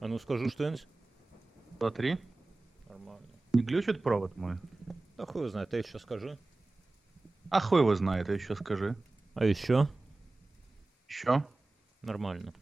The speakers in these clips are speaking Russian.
А ну скажи что-нибудь. Два, три. Нормально. Не глючит провод мой? Да хуй его знает, ты еще скажи. А хуй его знает, а еще скажи. А еще? Еще? Нормально.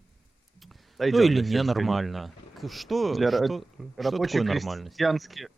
Да ну или ненормально. Что, Для что, что такое нормальность? крестьянский...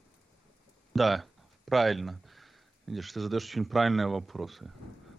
Да, правильно. Видишь, ты задаешь очень правильные вопросы.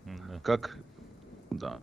Да. Как... Да.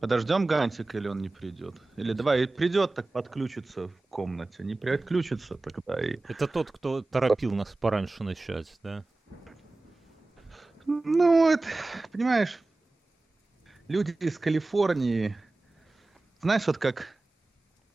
Подождем Гантика, или он не придет? Или давай, придет, так подключится в комнате. Не подключится, тогда и... Это тот, кто торопил нас пораньше начать, да? Ну, это, понимаешь, люди из Калифорнии, знаешь, вот как...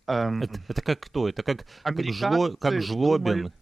эм, Это, это как кто? Это как, жло, как Жлобин. думают-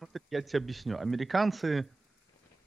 вот я тебе объясню. Американцы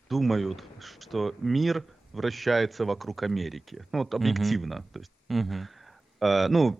думают, что мир вращается вокруг Америки. Ну, вот объективно. То есть, Мгм. э, ну,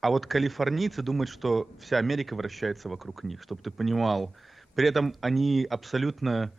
а вот калифорнийцы думают, что вся Америка вращается вокруг них, чтобы ты понимал. При этом они абсолютно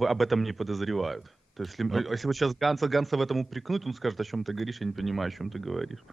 об этом не подозревают. То есть, если, Ну. если вот сейчас Ганса, Ганса в этом упрекнуть, он скажет, о чем ты говоришь, я не понимаю, о чем ты говоришь.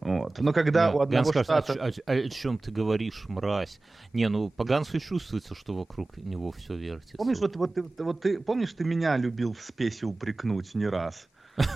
Вот. Но когда Не, у Ганс одного скажет, «А штата... ч- а, ч- о чем ты говоришь, мразь? Не, ну по Гансу чувствуется, что вокруг него все вертится. Помнишь, вот, вот, ты, вот ты помнишь, ты меня любил в спесе упрекнуть не раз.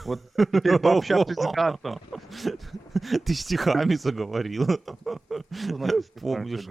Вот теперь пообщавшись с Гансом. Ты стихами заговорил. Помнишь.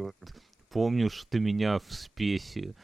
Помнишь, ты меня в спесе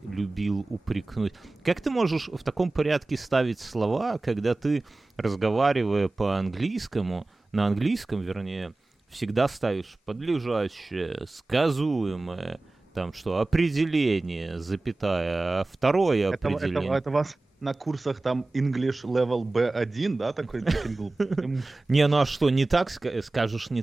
любил упрекнуть. Как ты можешь в таком порядке ставить слова, когда ты, разговаривая по-английскому, на английском, вернее, всегда ставишь подлежащее, сказуемое, там что, определение, запятая, а второе Это, определение. это, это вас на курсах там English Level B1, да, такой Не, ну а что, не так ска- скажешь, не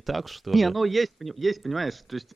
так, что Не, ну есть, есть, понимаешь, то есть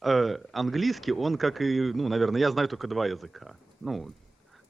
э, английский, он как и, ну, наверное, я знаю только два языка. Ну,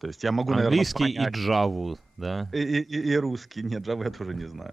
то есть я могу, наверное, Английский и понять. джаву, да? И, и- и- и русский. Нет, Java я тоже не знаю.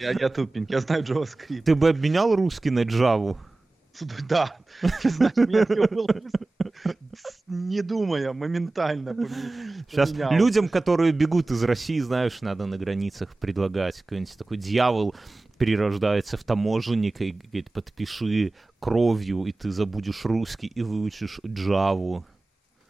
Я, я- тупенький, я знаю JavaScript. Ты бы обменял русский на джаву? Да, ты знаешь, у меня такое было, не думая, моментально Сейчас людям, которые бегут из России, знаешь, надо на границах предлагать. Какой-нибудь такой дьявол перерождается в таможенника и говорит, подпиши кровью, и ты забудешь русский и выучишь джаву.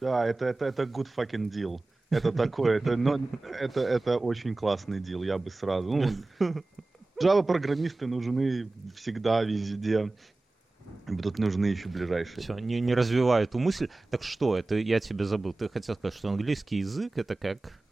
Да, это, это, это good fucking deal. Это такое, это, но, это, это очень классный дел, я бы сразу. Ну, Java-программисты нужны всегда, везде. Будут нужны еще ближайшие. Все, не, не развивай эту мысль. Так что, это я тебя забыл. Ты хотел сказать, что английский язык это как...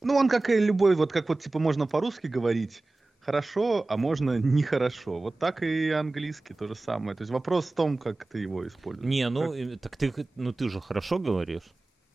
Ну, он как и любой, вот как вот, типа, можно по-русски говорить хорошо, а можно нехорошо. Вот так и английский то же самое. То есть вопрос в том, как ты его используешь. Не, ну, э, так ты, ну ты же хорошо говоришь.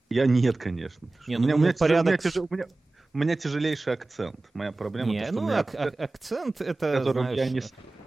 Я нет, конечно. Не, у, ну, меня, у, ну, меня порядок у меня тяжел- у меня- у меня тяжелейший акцент. Моя проблема, Не, то, что у ну, меня ак- акцент, ак- акцент это, которым я знаешь,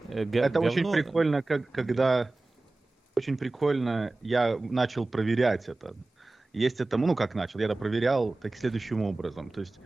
не э, га- Это очень говно. прикольно, как, когда очень прикольно я начал проверять это. Есть это, ну как начал, я это проверял так следующим образом. То есть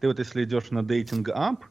ты вот если идешь на дейтинг ап, то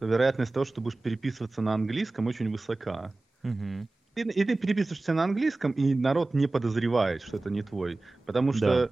вероятность того, что ты будешь переписываться на английском, очень высока. Мгм. И, и ты переписываешься на английском, и народ не подозревает, что это не твой. Потому что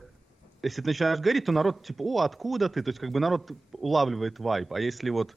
если ты начинаешь говорить, то народ типа, о, откуда ты? То есть как бы народ улавливает вайп. А если вот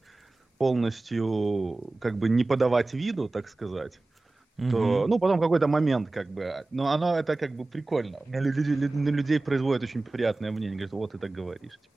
полностью как бы не подавать виду, так сказать, то, Мгм. ну, потом какой-то момент, как бы, но оно это как бы прикольно. Люди- люди- на людей производит очень приятное мнение, говорят, вот ты так говоришь. типа.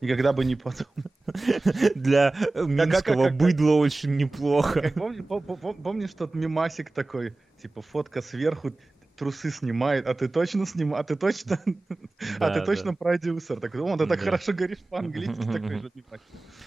Никогда бы не подумал. Для э, минского быдла очень неплохо. Помнишь тот мимасик такой, типа фотка сверху, трусы снимает, а ты точно снимаешь, а ты точно, а ты точно продюсер. Так, о, ты так хорошо говоришь по-английски, такой же.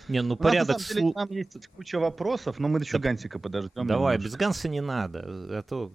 Не, ну У нас, на порядок Там есть куча вопросов, но мы еще Да. Гантика подождем. Давай, без Ганса не надо. А то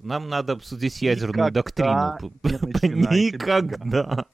нам надо обсудить ядерную доктрину. Никогда.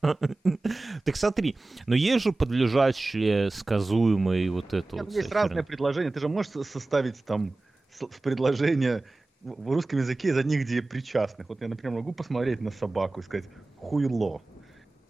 Так смотри, но есть же подлежащее, сказуемое и вот это есть разные предложения. Ты же можешь со- составить там с- в предложение в русском языке из одних где причастных. Вот я, например, могу посмотреть на собаку и сказать хуйло.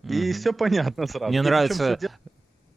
И Мгм. все понятно сразу. Мне И нравится, всё де-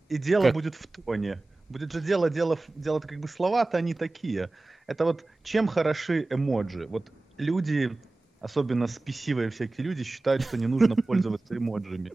И дело как- будет в тоне. Будет же дело, дело, дело как бы слова-то они такие. Это вот чем хороши эмоджи? Вот люди, особенно спесивые всякие люди, считают, что не нужно пользоваться эмоджами.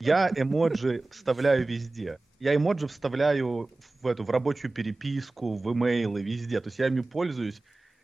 Я эмоджи вставляю везде. Я эмоджи вставляю в эту в рабочую переписку, в имейлы, везде. То есть я ими пользуюсь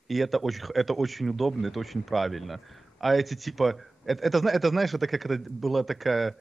и это очень, это очень удобно, это очень правильно. А эти типа, это, это, это знаешь, это как это была такая,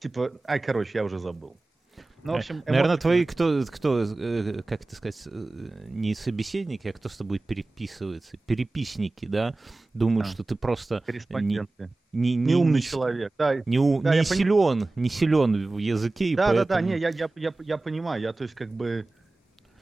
типа, ай, короче, я уже забыл. Ну, в общем, эмоции... Наверное, твои, кто, кто, э, как это сказать, э, не собеседники, а кто с тобой переписывается, переписники, да, думают, а. что ты просто не, не, не, умный не, человек, да, не, да, не силен, пон... не силен в языке, да, поэтому... да, да, не, я, я, я, я понимаю, я, то есть, как бы,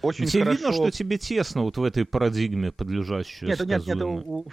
очень тебе хорошо... видно, что тебе тесно вот в этой парадигме подлежащей Нет, нет, нет, у,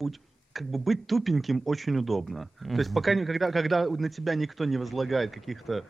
у, как бы быть тупеньким очень удобно. Uh-huh. То есть пока, когда, когда на тебя никто не возлагает каких-то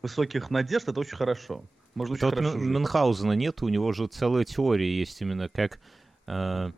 высоких надежд, это очень хорошо. Можно очень Тут хорошо Мюнхгаузена нет, у него же целая теория есть именно, как, э,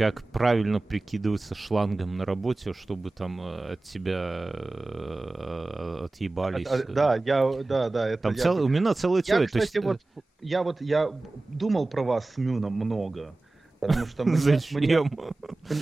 как правильно прикидываться шлангом на работе, чтобы там э, от тебя э, отъебались. А, а, да, я, да, да. Это там я... цел, у меня целая теория. Я, кстати, есть... вот, я вот, я думал про вас с Мюном много. Потому что мне, Зачем?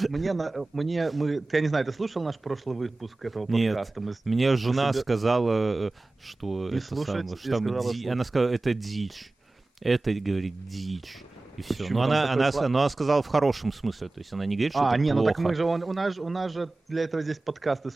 Мне, мне, мне, мы, я не знаю, ты слушал наш прошлый выпуск этого подкаста? Нет, мы, мне жена себя... сказала, э, что не это слушать, самое, что там сказала, ди... она сказала, это дичь, это говорит дичь. И все. Но она, она, класс... она сказала в хорошем смысле, то есть она не говорит, что а, это не, плохо. ну так мы же, он, у, нас, у нас же для этого здесь подкасты.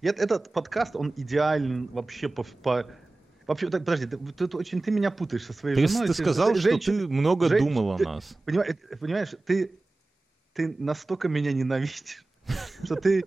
Этот подкаст, он идеален вообще по, по Вообще, так, подожди, ты, ты, очень, ты меня путаешь со своей ты, женой. Ты сказал, ты, что женщин, ты много женщин, думал о нас. Понимаешь, понимаешь, ты, ты настолько меня ненавидишь, что ты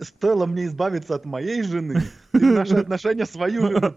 стоило мне избавиться от моей жены, ты наши отношения свою жену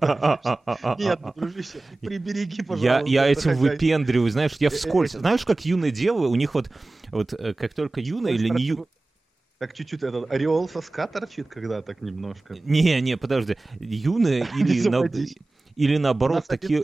Нет, дружище, прибереги, пожалуйста. Я, я этим выпендриваю, знаешь, я вскользь. Знаешь, как юные девы, у них вот, вот э, как только юная или не ю... Так чуть-чуть этот ореол соска торчит, когда так немножко. Не, не, подожди. Юные или, на... или наоборот такие...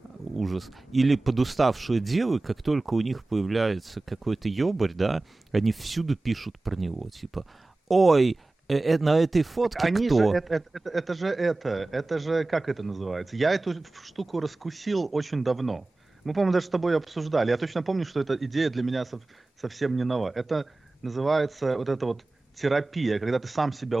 Ужас. Или подуставшие девы, как только у них появляется какой-то ёбарь, да, они всюду пишут про него, типа, ой, э, э, на этой фотке Они кто? Же, это, это, это, это же это, это же, как это называется? Я эту штуку раскусил очень давно. Мы, по-моему, даже с тобой обсуждали. Я точно помню, что эта идея для меня сов- совсем не нова. Это называется вот это вот терапия, когда ты сам себя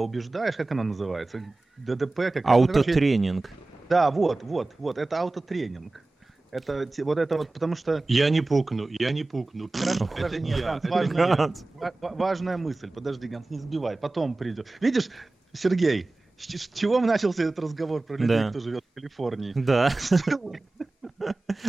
убеждаешь, как она называется? ДДП? Как Аутотренинг. Да, вот, вот, вот, это аутотренинг. Это вот это вот, потому что... Я не пукну, я не пукну. Хорошо, подожди, нет, Ганс, важная, важная мысль, подожди, Ганс, не сбивай, потом придет. Видишь, Сергей, с чего начался этот разговор про людей, да. кто живет в Калифорнии? Да.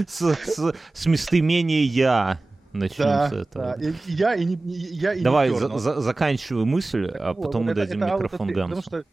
С, с, с местоимения «я». Начнем да, с этого. Да. И, я и не, я и Давай, не за, за, заканчивай мысль, так, а потом вот, мы это, дадим это микрофон Гансу. Потому что,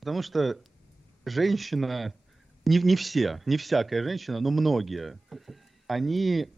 потому что женщина, не, не все, не всякая женщина, но многие, они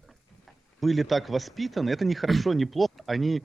были так воспитаны, это не хорошо, не плохо, они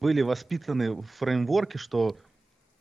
были воспитаны в фреймворке, что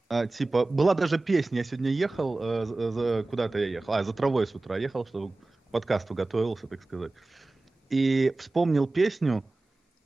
а, типа, была даже песня, я сегодня ехал, э, за, куда-то я ехал, а, за травой с утра ехал, чтобы к подкасту готовился, так сказать и вспомнил песню,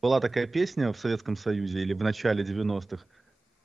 была такая песня в Советском Союзе или в начале 90-х,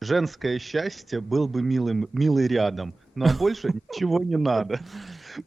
«Женское счастье был бы милым, милый рядом, но больше ничего не надо».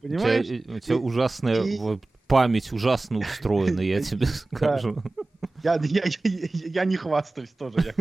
Понимаешь? У тебя, ужасная память, ужасно устроена, я тебе скажу. Я, я, я, я не хвастаюсь тоже.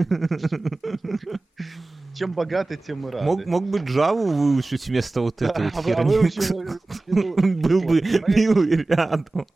Чем богаты, тем и рады. Мог, мог бы Java выучить вместо вот этой вот а херни. Был бы милый рядом.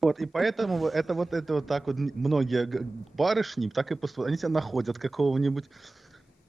Вот, и поэтому это вот это вот так вот многие барышни так и поступают. Они себя находят какого-нибудь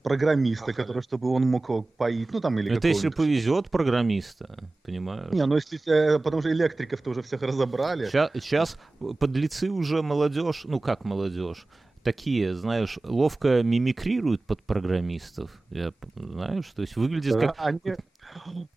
программиста, ага. который, чтобы он мог его поить, ну там или Это если повезет программиста, понимаешь? Не, ну если, э, потому что электриков-то уже всех разобрали. Сейчас, сейчас подлецы уже молодежь, ну как молодежь, такие, знаешь, ловко мимикрируют под программистов, я, знаешь, то есть выглядит как... Они...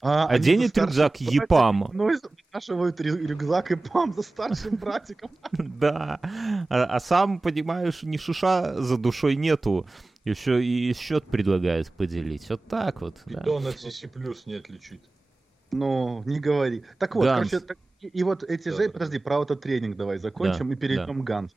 А, Оденет рюкзак ЕПАМ. Ну, спрашивают рюкзак ЕПАМ за старшим братиком. Да, а, а сам, понимаешь, ни шиша за душой нету. Еще и счет предлагают поделить. Вот так вот. Питон да. от C++ не отличит. Ну, не говори. Так вот, Ганс. короче, так, и вот эти да, же, подожди, про тренинг давай закончим да, и перейдем да. к Гансу.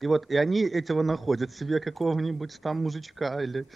И вот, и они этого находят себе какого-нибудь там мужичка или...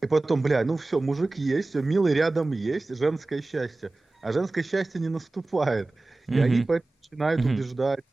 И потом, бля, ну все, мужик есть, все, милый рядом есть, женское счастье. А женское счастье не наступает. И mm-hmm. они начинают mm-hmm. убеждать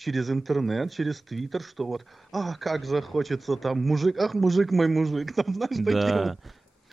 через интернет, через твиттер, что вот, а, как же хочется там мужик, ах, мужик мой мужик, там, знаешь, да. такие вот.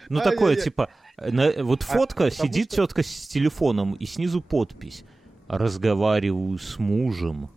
Ну, а, такое, я, типа, на, вот а, фотка, а, сидит что... тетка с телефоном, и снизу подпись. Разговариваю с мужем.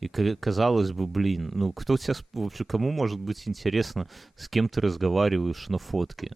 И ка- казалось бы, блин, ну кто тебя, вообще, кому может быть интересно, с кем ты разговариваешь на фотке?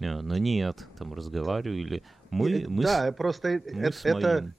А, Но нет, там разговаривали. Мы, Э, мы, да, с, просто э- мы э- с это, моим. это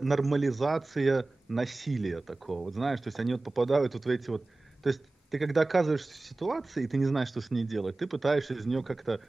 нормализация насилия такого. Вот знаешь, то есть они вот попадают вот в эти вот... То есть ты когда оказываешься в ситуации, и ты не знаешь, что с ней делать, ты пытаешься из нее как-то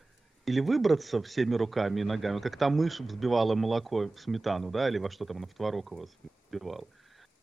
или выбраться всеми руками и ногами, как та мышь взбивала молоко в сметану, да, или во что там она в творог его взбивала.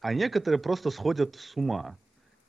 А некоторые просто сходят с ума.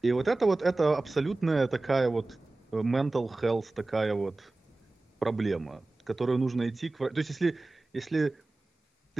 И вот это вот, это абсолютная такая вот э, mental health, такая вот проблема, которую нужно идти к. То есть если, если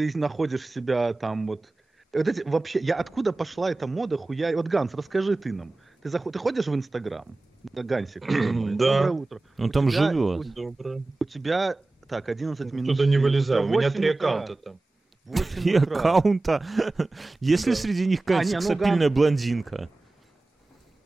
ты находишь себя там вот... Вот эти, вообще, я откуда пошла эта мода хуя? Вот, Ганс, расскажи ты нам. Ты, заход, ты ходишь в Инстаграм? Да, Гансик. Да. Доброе утро. Он у там тебя- живет. Доброе. У тебя, так, 11 минут. Туда не вылезай. У меня 8 три аккаунта там. 8 Три аккаунта. Есть ли Да. среди них А, какая-то ну, сексапильная блондинка?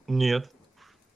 Нет.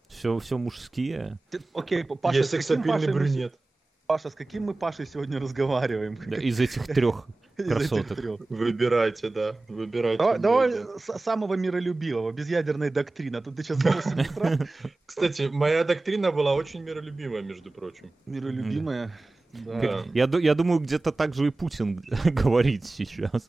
Все, все мужские. Ты- Окей, Паша, Есть с каким сексапильный брюнет. Паша, с каким мы Пашей сегодня разговариваем? Да, из этих трех красоток. Выбирайте, да. Выбирайте. Давай, давай самого миролюбивого, без ядерной доктрины. А тут ты сейчас 8 утра. Кстати, моя доктрина была очень миролюбимая, между прочим. Миролюбимая. Да. Я, я думаю, где-то так же и Путин говорит сейчас.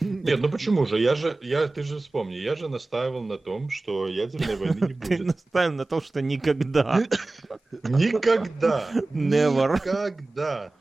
Нет, ну почему же? Я же, я, ты же вспомни, я же настаивал на том, что ядерной войны не Ты будет. наставил на то, что никогда. Никогда. Never. Никогда.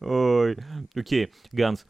Ой, окей, Ганс.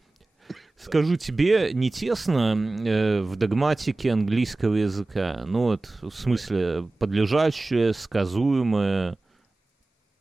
Скажу тебе, не тесно э, в догматике английского языка? Ну вот, в смысле, подлежащее, сказуемое,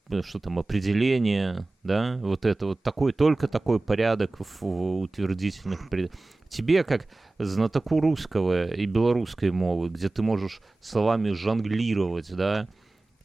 э, что там, определение, да? Вот это вот такой, только такой порядок в, в утвердительных... пред- Тебе, как знатоку русского и белорусской мовы, где ты можешь словами жонглировать, да?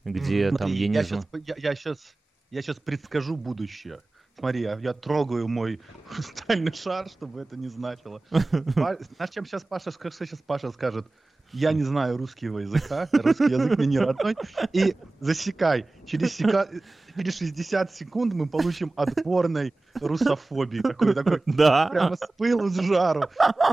Где там, Смотри, я не я знаю... я, я сейчас, я сейчас предскажу будущее. Смотри, я, я трогаю мой хрустальный шар, чтобы это не значило. Знаешь, чем сейчас Паша, что сейчас Паша скажет? Я не знаю русского языка, русский язык мне не родной. И засекай, через, сека- через 60 секунд мы получим отборной русофобии. Такой, такой, Да. прямо с пылу, с жару.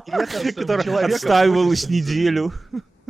И это Которая человек- отстаивалась неделю.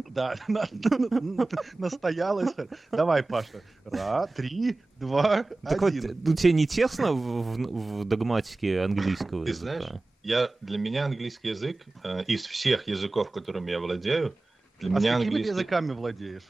Да, на- на- на- настоялась. Давай, Паша. Раз, три, два, Так вот, один. ну тебе не тесно в, в- в догматике английского Ты языка? знаешь, Я, для меня английский язык, э, из всех языков, которыми я владею, для А с меня какими ты английский... языками владеешь?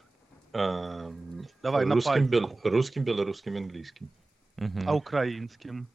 эм, Давай, русским, бел- русским, белорусским, английским. Мгм. А украинским?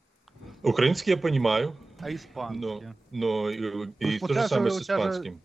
Украинский я понимаю, А но, испанский? но и, и у то тебя же самое с тебя же- испанским.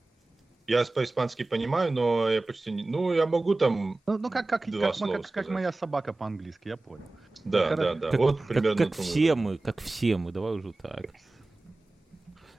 Я по-испански понимаю, но я почти не... Ну, я могу там... Ну, ну как, как, Два как, слова как, как сказать. моя собака по-английски, я понял. Да, Хоро- да, да. Как, вот как- примерно как все мы, как все мы, давай уже так. Так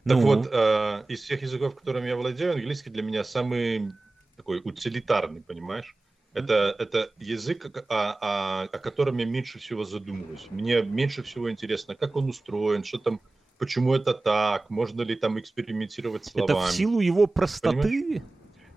Ну, вот, э, из всех языков, которыми я владею, английский для меня самый такой утилитарный, понимаешь? Это, это язык, о, о- о котором я меньше всего задумываюсь. Мне меньше всего интересно, как он устроен, что там, почему это так, можно ли там экспериментировать с это словами. в силу его простоты?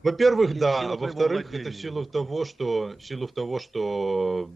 Во-первых, Или в да, а во-вторых, это в силу того, что в силу того, что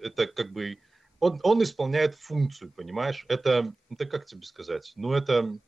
это как бы он, он исполняет функцию, понимаешь? Это, это как тебе сказать? Ну это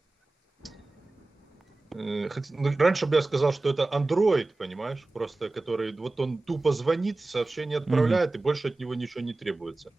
раньше бы я сказал, что это андроид, понимаешь, просто который вот он тупо звонит, сообщение отправляет, и больше от него ничего не требуется.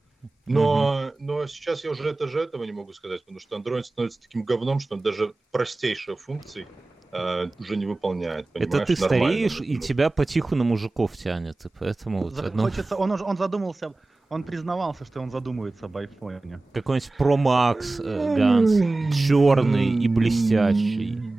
Но, но сейчас я уже даже этого не могу сказать, потому что андроид становится таким говном, что он даже простейшие функции э, уже не выполняет. Это ты нормально. стареешь, и Ну, тебя потиху на мужиков тянет, и поэтому вот одно- Хочется, он, уже, он задумался, он признавался, что он задумывается об айфоне. какой-нибудь Pro Max э, Ганс, черный и блестящий.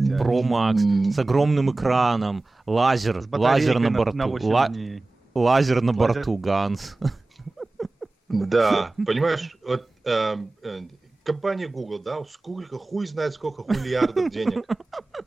Pro Max с огромным экраном, лазер, С лазер на борту, на 8 ла- лазер на Лазер- борту, Ганс. Да, понимаешь, вот эм, э, компания Google, да, сколько, хуй знает сколько хулиардов денег.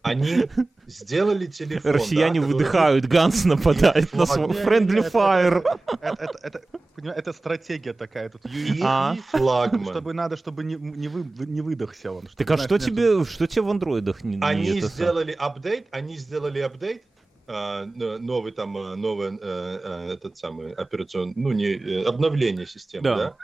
Они сделали телефон. Россияне да, который- выдыхают, Ганс нападает на свой Friendly это- Fire. Это, это, это, понимаешь, это стратегия такая, тут А? флагман. чтобы надо, чтобы не, не, вы, не выдохся он. чтобы, Так а знаешь, что тебе, что тебе в андроидах не, не Они сделали апдейт, они сделали апдейт, а, новый там, э, новый э, э, этот самый операционный, ну не э, обновление системы, Да.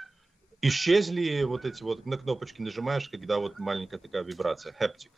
Исчезли вот эти вот на кнопочки нажимаешь, когда вот маленькая такая вибрация, haptics.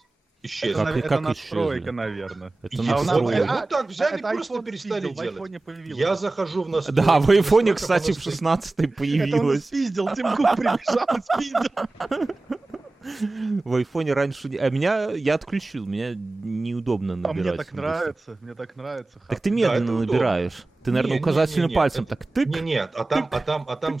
исчезли. Это, Как- нав- как это настройка, исчезли? наверное. Это А настройка. ну, так взяли, это просто iPhone перестали спиздил, в делать. айфоне появилось. Я захожу в настройки. Да, в айфоне, настройках кстати, в стоит. 16 Это он появилось. спиздил, Тим Кук прибежал и спиздил. В айфоне раньше... А меня... Я отключил, меня неудобно А набирать. мне так нравится, мне так нравится. Так ты медленно набираешь. Ты, наверное, указательным пальцем так тык. Не, нет, а там, а там, а там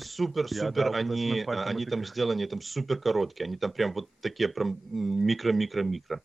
супер, супер, они, пальцем они там сделаны, там супер короткие, они там прям вот такие прям микро-микро-микро.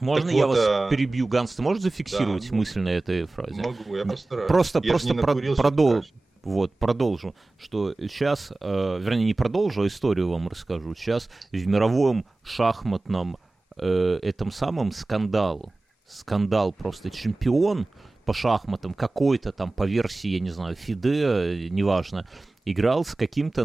Можно Так я вот, вас а, перебью, Ганс? Ты можешь зафиксировать Да. мысль на этой фразе? Могу, я постараюсь. Просто, Я просто не про- продол-. Вот, продолжу, что сейчас, э, вернее, не продолжу, а историю вам расскажу. Сейчас в мировом шахматном э, этом самом скандал, скандал просто чемпион по шахматам какой-то там по версии, я не знаю, Фиде, неважно, играл с каким-то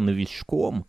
новичком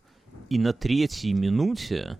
и на третьей минуте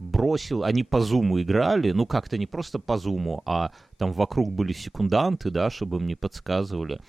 бросил, они по зуму играли, ну как-то не просто по зуму, а там вокруг были секунданты, да, чтобы им не подсказывали.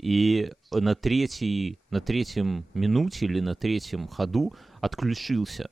И на, третьей, на третьем минуте или на третьем ходу отключился.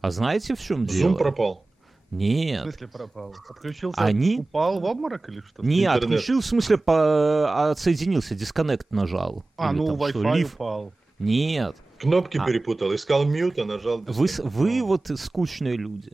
А знаете, в чем дело? Зум пропал. В Нет. смысле пропал? Отключился, Они- упал в обморок или что? Не, Интернет. отключил, в смысле, по... отсоединился, дисконнект нажал. А, Или ну там что, Wi-Fi лифт. упал. Нет. Кнопки А. перепутал, искал мьюта, нажал Вы, дисконнект. вы вот скучные люди.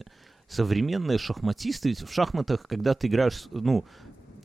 Современные шахматисты, ведь в шахматах, когда ты играешь, ну,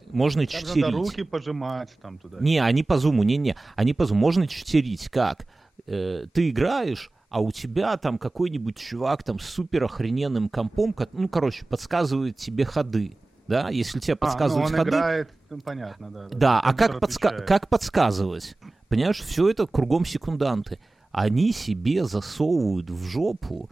можно Там читерить. надо руки пожимать там туда. Не, они по зуму, не-не, они по зуму. Можно читерить. Как? Э, ты играешь, а у тебя там какой-нибудь чувак там с супер охрененным компом, ко- ну, короче, подсказывает тебе ходы. Да, если тебе А, ну подсказывают он ходы, играет, ну, понятно, да. да, а Компьютер как, подска- отвечает. как подсказывать? Понимаешь, все это кругом секунданты. Они себе засовывают в жопу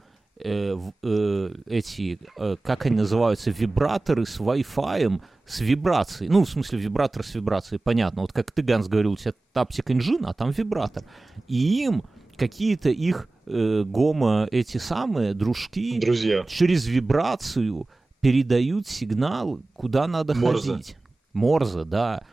э, э, эти, э, как они называются, вибраторы с Wi-Fi, с вибрацией. Ну, в смысле, вибратор с вибрацией, понятно. Вот как ты, Ганс, говорил, у тебя таптик инжин, а там вибратор. И им какие-то их э, гомо, эти самые дружки, Друзья. через вибрацию передают сигнал, куда надо Морзе. ходить. Морзе, да.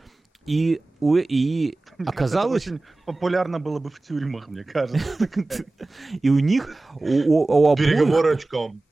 И, у- и оказалось, это очень популярно было бы в тюрьмах, мне кажется. и у них, у, у- у обоих Переговоры очком.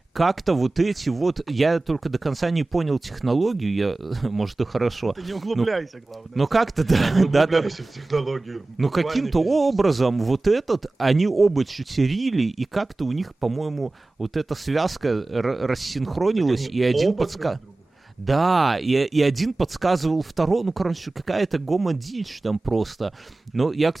Как-то вот эти вот, я только до конца не понял технологию, я, может, и хорошо, Ты не углубляйся, главное. но как-то, да, да, да, в технологию. Ну, Буквально каким-то образом вот этот, они оба читерили, и как-то у них, по-моему, вот эта связка рассинхронилась, Они и один оба подска... друг другу. Да, и, и один подсказывал второму, ну, короче, какая-то гомо-дичь там просто. Но я к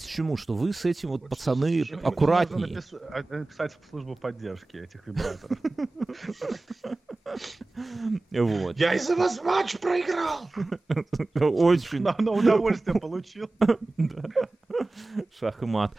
чему, что вы с этим вот, Вот пацаны, Нужно аккуратнее. напис- а- написать в службу поддержки этих вибраторов. Вот. Я из-за вас матч проиграл. Очень На удовольствие получил. шах и мат.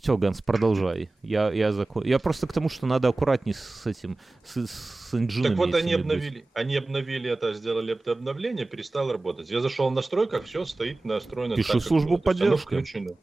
Все, Ганс, продолжай. Я, я, закон... я просто к тому, что надо аккуратнее с этим, с, с инжинами. Так вот они обновили, они обновили это, сделали это обновление, перестало работать. Я зашел в настройках, все стоит настроено. Пишу так, как службу оно поддержки. включено.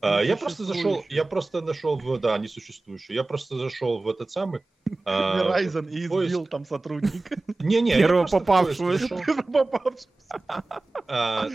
А, я просто зашел, я просто нашел в, да, несуществующую. Я просто зашел в этот самый. а, Verizon и избил там сотрудника. Не, не, Первого попавшегося. Попавшегося.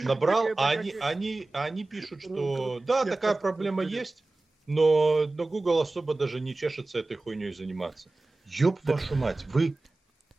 набрал, а они, как- они, они пишут, Ну, что как да, такая как проблема есть, но, но Google особо даже не чешется этой хуйней заниматься. Ёб вашу мать, вы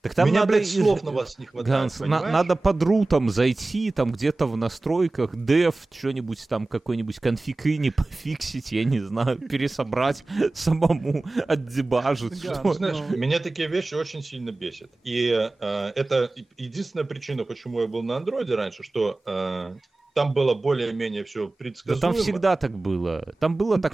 Так там Меня, надо блядь, слов на вас не хватает, Ганс, на- надо под рутом зайти, там где-то в настройках, dev, что-нибудь там, какой-нибудь конфиг не пофиксить, я не знаю, пересобрать самому, отдебажить. Ганс, что- Знаешь, Ну. меня такие вещи очень сильно бесят. И э, это единственная причина, почему я был на андроиде раньше, что э, там было более-менее все Да предсказуемо. там всегда так было. Там было так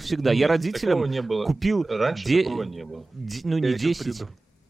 всегда. Я Нет, родителям такого не было. купил, Раньше де- такого не было. де- ну Я не ещё 10, приду.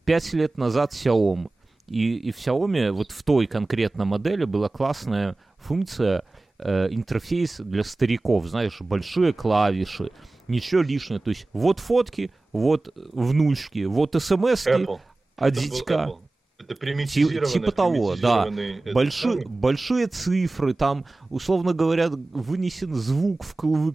5 лет назад Xiaomi. И, и в Xiaomi вот в той конкретно модели была классная функция э, интерфейс для стариков, знаешь, большие клавиши, ничего лишнего. То есть вот фотки, вот внучки, вот смс а Это. Это примитивированный, типа того, да. этот Большие, большие цифры, там, условно говоря, вынесен звук, вкл,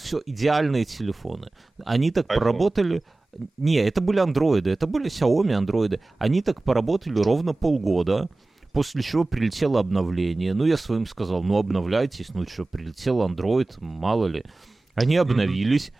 все, идеальные телефоны. Они так iPhone. поработали... Не, это были андроиды, это были Xiaomi андроиды. Они так поработали ровно полгода, после чего прилетело обновление. Ну, я своим сказал, ну, обновляйтесь, ну, что, прилетел Android, мало ли. Они обновились,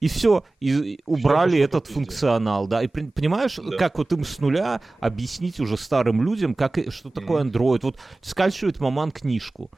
И все, и убрали пошло этот функционал, да. И понимаешь, Да. как вот им с нуля объяснить уже старым людям, как, что такое Мгм. Android. Вот скачивает маман книжку.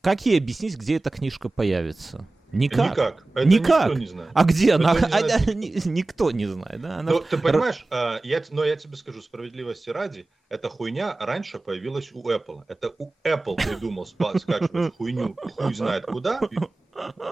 Как ей объяснить, где эта книжка появится? Никак. Никак. Это Никак. никто не знает. А где она? Никто не А, знает. а, ни- Никто не знает, да? Она Ну, ты понимаешь, а, я, но я тебе скажу, справедливости ради, эта хуйня раньше появилась у Apple. Это у Apple придумал скачивать хуйню, хуй знает куда.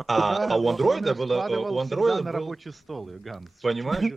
А, а у Андроида было, у Андроида на был, рабочий стол, Ганс. понимаешь?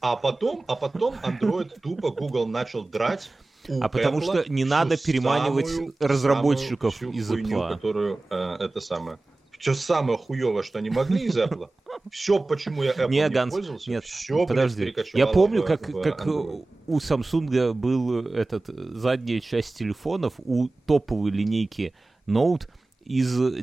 А потом, а потом Android тупо Google начал драть у А потому Apple что не надо переманивать самую- разработчиков самую из всю хуйню, Apple. которую э, это самое. Все самое хуевое, что они могли из Apple. Все, почему я Apple Не, не, Ганс, пользовался, нет, все, Подожди, я помню, как, как э, у Samsung был этот э, задняя часть телефонов, у топовой линейки Note из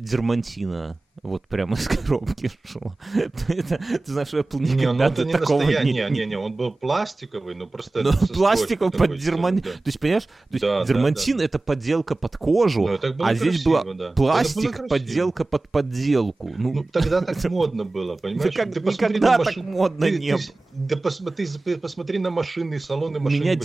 дермантина. Вот прямо из коробки шло. Это, ты знаешь, Apple Не, ну никогда это не такого настоящий, не... не, не, не, он был пластиковый, но просто... Ну, это со пластиковый под дермантин. сделан, То есть, понимаешь, то есть Да, да, дермантин да. это подделка под кожу, Ну, было а здесь красиво, была да. Было пластик, подделка под подделку. да. Ну, Ну, тогда так модно было, понимаешь? как- Ты посмотри никогда на так машин- модно ты- не с- Да ты с- посмотри на машины, салоны У машин. меня 80-х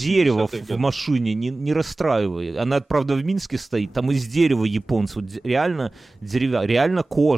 дерево в, машине, не, не расстраивай. Она, правда, в Минске стоит, там из дерева японцы. Реально деревя, реально кожа.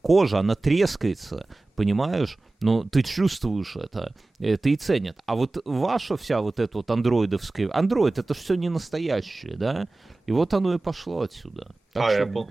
Кожа, она трескается, понимаешь? Ну, ты чувствуешь это, это и ценят. А вот ваша вся вот эта вот андроидовская... Андроид, это же все не настоящее, да? И вот оно и пошло отсюда. Так А что- Apple?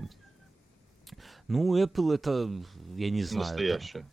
Ну, Apple это, я не знаю. это- Настоящее.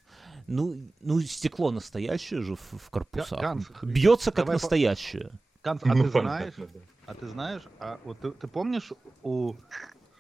ну, ну, стекло настоящее же в, в корпусах. Ганс, Бьется как давай по- настоящее. Ганс, а Ну, ты знаешь, да. а ты знаешь, а вот ты, ты помнишь у...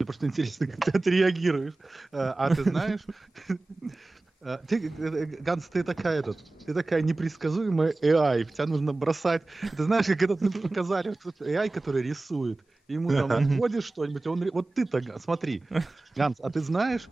Мне просто интересно, как ты отреагируешь. Э, А ты знаешь, э, ты, э, Ганс, ты такая этот, ты такая непредсказуемая AI, тебя нужно бросать. Ты знаешь, как этот, показали, AI, который рисует, ему там вводишь что-нибудь, он, вот ты-то, смотри, Ганс, а ты знаешь,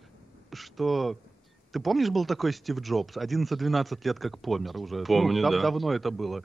что ты помнишь, был такой Стив Джобс, 11-12 лет как помер уже? Ну, Помню, дав- да. Давно это было.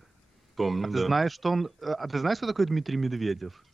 Помню, А ты да. знаешь, что он... А ты знаешь, кто такой Дмитрий Медведев?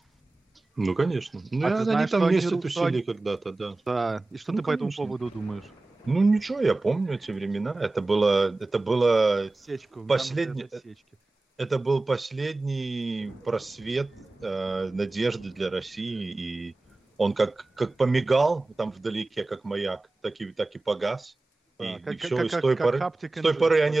Ну, конечно. Ну, А ты они знаешь, там они вместе ру- что тусили они- когда-то, да. Да. И что Ну, ты по этому конечно. поводу думаешь? Ну, ничего, я помню эти времена. Это было, это было Сечку. Последний- сечки. Это был последний просвет э, надежды для России, и он как, как помигал там вдалеке, как маяк, так и, так и погас. И, Да, и как- все, как- и с как- той, как поры, Haptic с той поры они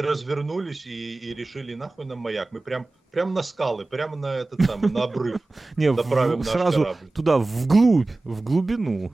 развернулись и, и решили, нахуй нам маяк. Мы прям, прям на скалы, прямо на этот самый, на обрыв Не, в- направим наш сразу туда, вглубь, в глубину.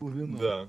Глубину. Да.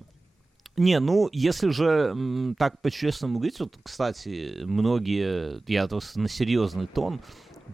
Не, ну, если же м, так по-честному говорить, вот, кстати, многие, я то с- на серьезный тон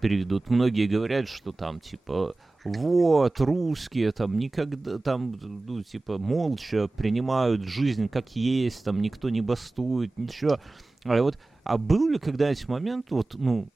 переведут, многие говорят, что там, типа, вот, русские там никогда, там, ну, типа, молча принимают жизнь как есть, там, никто не бастует, ничего. А вот, а был ли когда-нибудь момент, вот, ну,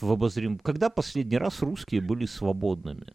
в обозрим, когда последний раз русские были свободными?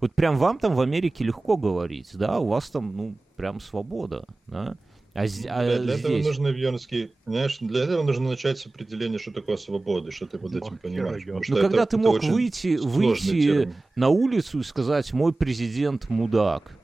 Вот прям вам там в Америке легко говорить, да, у вас там, ну, прям свобода, да? А, з- а для, для этого здесь... нужно, Вернский, знаешь, для этого нужно начать с определения, что такое свобода, что ты под этим Ох, понимаешь. Ну, когда это- ты мог выйти, выйти термин. на улицу и сказать, мой президент мудак.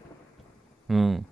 М.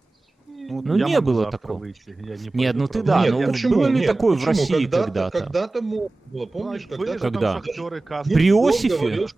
Ну, я не было такого. выйти, не Нет, ну ты да, Нет, ну почему? было ли Нет, такое в почему? России когда-то? когда-то? Когда-то можно было, помнишь, Ну, когда-то... Когда? каски. При Иосифе?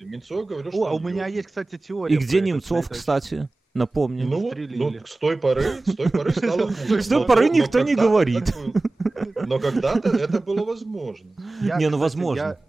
Менцов говорил, что О, а у меня ёбнутый. есть, кстати, теория. И где Немцов, кстати? Напомни. Ну, вот, Застрелили. ну, с той поры, с той поры стало хуже. С той поры никто не говорит. Но когда-то это было возможно. Я, Не, ну, возможно. я-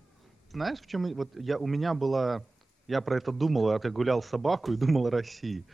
знаешь, в чем... Вот я, у меня была... Я про это думал, а ты гулял собаку и думал о России.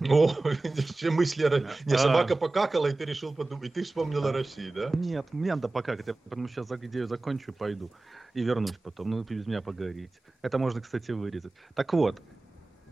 Ну, видишь, все мысли... о Ро- Не, А. собака покакала, и ты решил подумать, и ты вспомнил о России, да? Нет, мне надо пока, я потому что сейчас идею закончу и пойду. И вернусь потом. Ну, без меня поговорить. Это можно, кстати, вырезать. Так вот.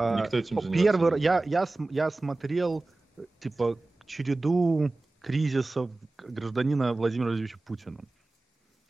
А, Никто этим Первый, не я, я, я смотрел, типа, череду кризисов гражданина Владимира Владимировича Путина.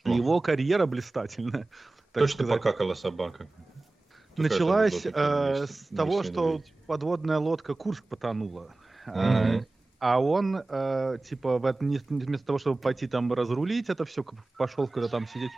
О. Его карьера блистательная. Точно сказать. покакала собака. Там Началась э, с того, что видите. подводная лодка Курск потонула. Э, А он, э, типа, вместо того, чтобы пойти там разрулить это все, пошел куда там сидеть.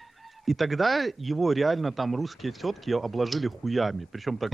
И тогда его реально там русские тетки обложили хуями. Причем так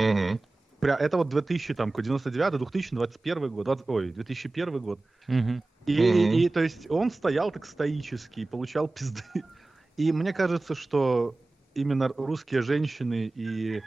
Мгм. это вот 2000, там, 99 2021 год, 20, ой, 2001 год. Мгм. И, Мгм. и, то есть он стоял так стоически, получал пизды. И мне кажется, что именно русские женщины и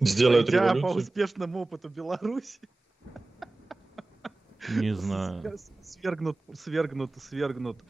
Сделают пройдя по революцию. успешному опыту Беларуси Не знаю. свергнут, свергнут, свергнут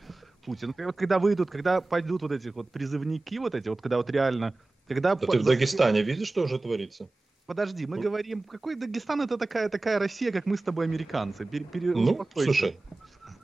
Путин. Вот Когда выйдут, когда пойдут вот эти вот призывники, вот эти вот, когда вот реально, когда... Да ты в Дагестане видишь, что уже творится? Подожди, мы Ну. говорим, какой Дагестан это такая такая Россия, как мы с тобой американцы. Пере- пере- Ну, слушай,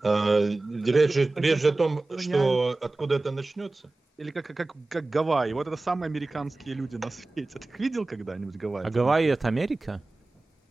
а, речь, же- речь же о том, Меня- что откуда это начнется. Или как, как, как Гавайи. Вот это самые американские люди на свете. Ты их видел когда-нибудь Гавайи? А Гавайи это Америка?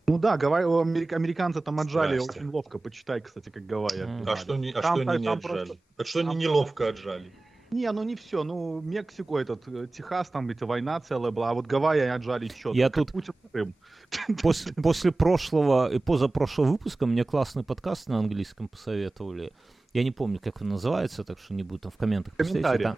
Ну да, Гавайи, америк- американцы там отжали Здрасте. очень ловко. Почитай, кстати, как Гавайи. А что, не, а Там- что они не там отжали? просто- А что они неловко отжали? Не, ну не все. Ну, Мексику, этот, э, Техас, там эта война целая была, а вот Гавайи отжали четко. Я тут- Путин Крым. После, после прошлого и позапрошлого выпуска мне классный подкаст на английском посоветовали. Я не помню, как он называется, так что не буду там в комментах. Комментарии. Там-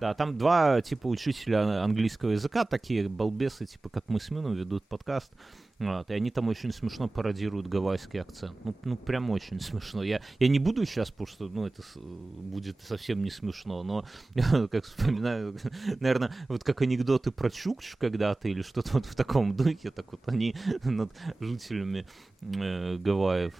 Да, там два типа учителя английского языка, такие балбесы, типа как мы с Мином ведут подкаст. Вот, и они там очень смешно пародируют гавайский акцент. Ну, ну прям очень смешно. Я, я не буду сейчас, потому что ну, это с- будет совсем не смешно, но как вспоминаю, наверное, вот как анекдоты про Чукч когда-то или что-то вот в таком духе, так вот они над жителями э, Гавайев,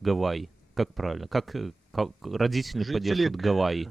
Гавайи, как правильно, как, э, как родители Жители- поддерживают Гавайи,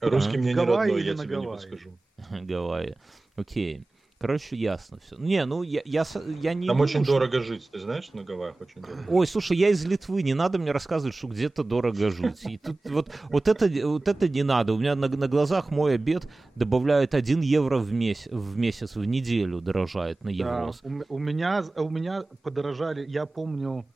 Русский В мне не Гавайи родной, или я на тебе не Гавайи? подскажу. Гавайи. Окей. Короче, ясно все. Не, ну я, я, с- я не Там думаю, очень что- дорого жить, ты знаешь, на Гавайях очень дорого. Ой, слушай, я из Литвы, не надо мне рассказывать, что где-то дорого жить. И тут вот, вот, это, вот это не надо. У меня на, на глазах мой обед добавляют 1 евро в, месяц, в месяц, в неделю дорожает на Да, евро. у, м- у меня, у меня подорожали, я помню,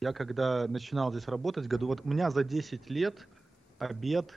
я когда начинал здесь работать, году, вот у меня за 10 лет обед,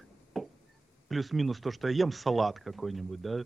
плюс-минус то, что я ем, салат какой-нибудь, да,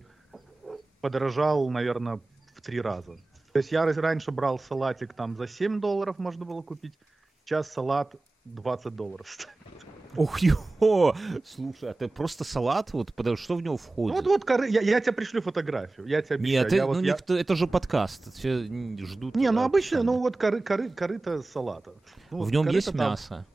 подорожал, наверное, в три раза. То есть я раньше брал салатик там за 7 долларов можно было купить, сейчас салат 20 долларов стоит. Ох, ё! Слушай, а ты просто салат? Вот потому что в него Ну, входит? Вот, вот, коры- я, я тебе пришлю фотографию, я тебе обещаю. Нет, я э, вот- ну я- никто, это же подкаст, все ждут. Не, ну да, обычно, там. ну вот коры, коры, корыто салата. Ну, В нем есть там- мясо.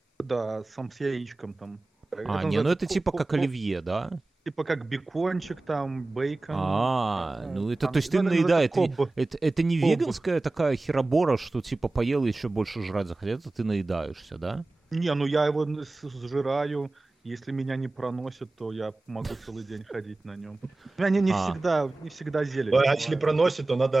Да, сам с яичком там. А, Это не, ну это типа как оливье, да? Типа как бекончик там, бейкон. А, э, ну это, там, то есть ты ну, это наедаешь, называется это, это, это не Кобба. веганская такая херобора, что типа поел и еще больше жрать захотел, ты наедаешься, да? Не, ну я его сжираю. Если меня не проносит, то я могу целый день ходить на нем. У меня не, не А. всегда, не всегда зелень. А если проносит, то надо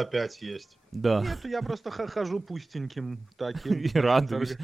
опять есть. Да. Нет, я просто хожу пустеньким таким. И радуюсь.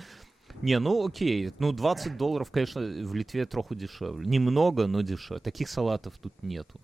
Не, ну окей, ну 20 долларов, конечно, в Литве троху дешевле. Немного, но дешевле. Таких салатов тут нету.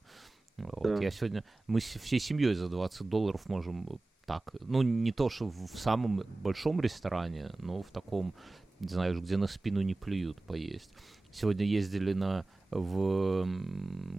Вот, Да. Я сегодня, мы с- всей семьей за 20 долларов можем так, ну не то, что в самом большом ресторане, но в таком, не знаешь, где на спину не плюют поесть. Сегодня ездили на, в,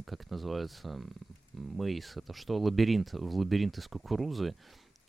как это называется, Мейс, это что, лабиринт, в лабиринт из кукурузы,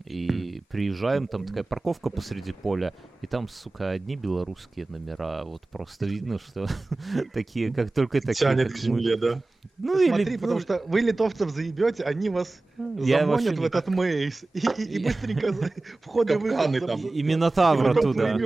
и приезжаем, там такая парковка посреди поля, и там, сука, одни белорусские номера, вот просто видно, что такие, как только такие, Тянет к земле, да? Ну, Смотри, или, потому ну, что вы литовцев заебете, они вас замонят в этот мейс. И, быстренько входы выход Капканы за- там. и, Минотавра туда.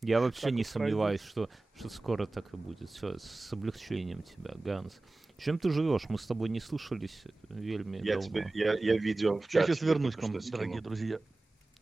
Я вообще не сомневаюсь, что, что скоро так и будет. Все, с облегчением тебя, Ганс. Чем ты живешь? Мы с тобой не слышались вельми Я давно. тебе, я, я видео в Я чате. сейчас вернусь к вам, дорогие друзья.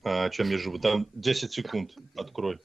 А, чем я живу? Там 10 секунд, открой.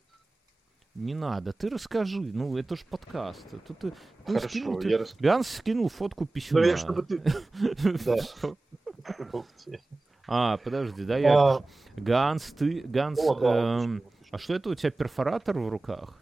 Не надо, ты расскажи. Ну, это ж подкаст. Это ты, ты Хорошо, скинул, ты- я расскажу. Ганс скинул фотку Ну, писюна. я, чтобы ты... А, подожди, да, я... А, Ганс, ты... Ганс, эм, а что это у тебя, перфоратор в руках?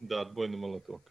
Да, отбойный молоток.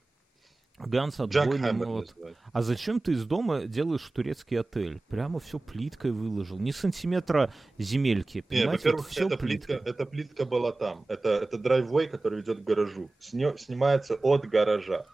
Ганс, отбойный молот. А зачем ты из дома делаешь турецкий отель? Прямо все плиткой выложил. Ни сантиметра земельки. Не, Понимаете, во-первых, всё эта плитка, эта плитка была там. Это, это драйввей, который ведет к гаражу. Сне- снимается от гаража.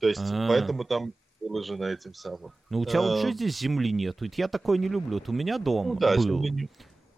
То есть, А. поэтому там выложено этим самым. Ну, у тебя а, вообще здесь земли нет. Ведь я такой не люблю. Вот у меня дом Ну да, был. не-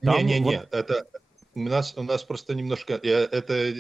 Не-не-не, вот- это у нас, у нас просто немножко, я- это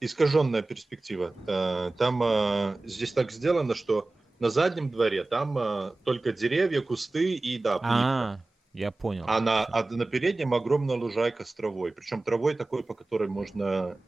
искаженная перспектива. Э, Там э, здесь так сделано, что на заднем дворе там э, только деревья, кусты и да, плитка. А, Я понял. А на, а на переднем огромная лужайка с травой. Причем травой такой, по которой можно,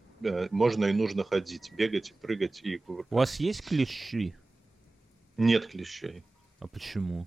можно и нужно ходить, бегать, и прыгать и У вас есть клещи? Нет клещей. А почему?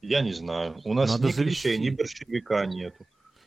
Я не знаю. У нас Надо ни завести. клещей, ни борщевика нету.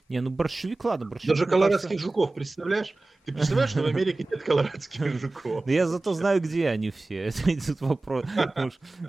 Не, ну борщевик, ладно, борщевик. Даже колорадских кажется- жуков, представляешь? Ты представляешь, что в Америке нет колорадских жуков? Да я зато знаю, где они все. Это вопрос.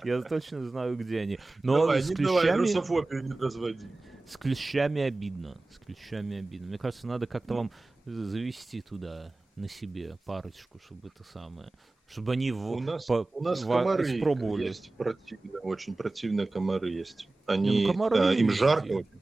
Я точно знаю, где они. Но давай, с не давай, клещами... русофобию не разводи. С клещами обидно. С клещами обидно. Мне кажется, надо как-то вам завести туда на себе парочку, чтобы это самое. Чтобы они в... У нас, по- у нас во- комары испробовали. есть противные, очень противные комары есть. Не, Они, ну, комары э, им жарко, очень.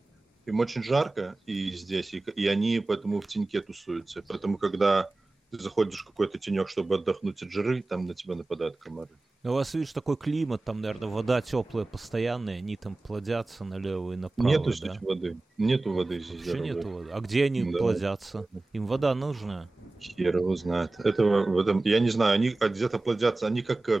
Им очень жарко и здесь, и, и они поэтому в теньке тусуются. Поэтому, когда ты заходишь в какой-то тенек, чтобы отдохнуть от жары, там на тебя нападают комары. У вас, видишь, такой климат, там, наверное, вода теплая, постоянная, они там плодятся налево и направо, Нету да? здесь воды. Нету воды здесь. Вообще нету воды. А где они Да. плодятся? Им вода нужна? Хер его знает. Этого, в этом, я не знаю, они где-то плодятся, они как э,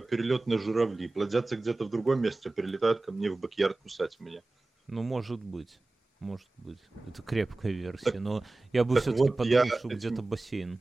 перелетные журавли, плодятся где-то в другом месте, а перелетают ко мне в бакьярд кусать меня. Ну, может быть. Может быть. Это крепкая версия. Так- Но я бы так все-таки вот подумал, я что где-то бассейн.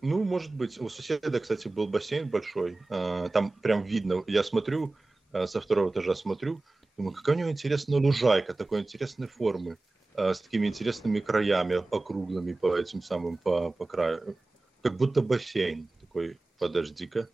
Ну, может быть. У соседа, кстати, был бассейн большой. а, Там прям видно. Я смотрю, а, со второго этажа смотрю, думаю, какая у него интересная лужайка, такой интересной формы, а, с такими интересными краями, округлыми по этим самым, по, по краю. Как будто бассейн. Такой, подожди-ка.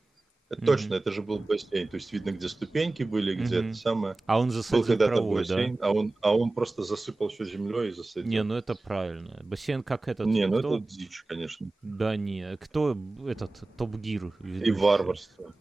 Это Мгм. Точно, это же был бассейн. То есть видно, где ступеньки были, где Мгм. это самое. А он когда-то травой, да? бассейн, а он, а он просто засыпал все землей и засадил. Не, ну это правильно. Бассейн как этот... Не, ну кто? это дичь, конечно. Да не. Кто этот Топ-Гир? И ведущий? варварство.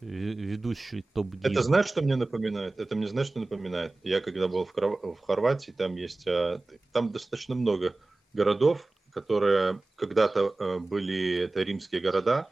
Ве- Ведущий Топ-Гир. Это знаешь, что мне напоминает? Это мне знаешь, что напоминает? Я когда был в, Кров- в Хорватии, там есть, а, там достаточно много городов, которые когда-то а, были это римские города,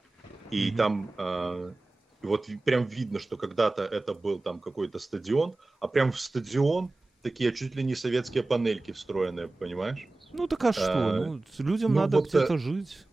и Мгм. там а, вот прям видно, что когда-то это был там какой-то стадион, а прям в стадион такие чуть ли не советские панельки встроенные, понимаешь? Ну так а что? А, Ну, людям ну, надо вот, э, где-то жить.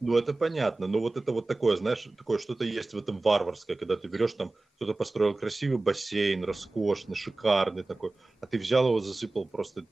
Ну, это понятно, но вот это вот такое, знаешь, такое что-то есть в этом варварское, когда ты берешь там, кто-то построил красивый бассейн, роскошный, шикарный такой, а ты взял его, засыпал просто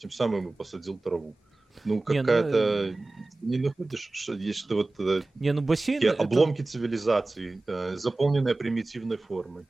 тем самым и посадил траву. Ну, Не, ну, какая-то... Не находишь, что есть что вот э, Не, ну бассейн... это- обломки цивилизации, э, заполненные примитивной формой.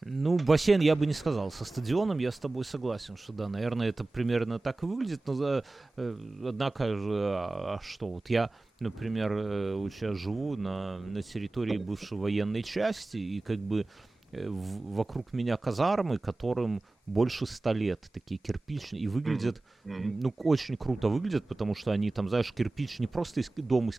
Ну, бассейн я бы не сказал. Со стадионом я с тобой согласен, что да, наверное, это примерно так и выглядит. Но, э, однако же, а, а что? Вот я, например, э, сейчас живу на, на территории бывшей военной части, и как бы э, вокруг меня казармы, которым больше ста лет, такие кирпичные, и выглядят ну, очень круто выглядят, потому что они там, знаешь, кирпич не просто из, дом из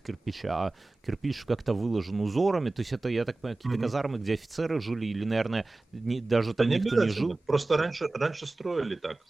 кирпича, а кирпич как-то выложен узорами. То есть это, я так понимаю, какие-то казармы, где офицеры жили, или, наверное, не- даже Да там не никто не обязательно. жил. Просто раньше, раньше строили так.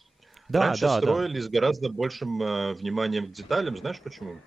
Да, Раньше да, да. строили с гораздо большим э, вниманием к деталям. Знаешь почему?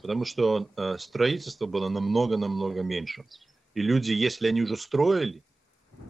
Потому что э, строительство было намного-намного меньше. И люди, если они уже строили,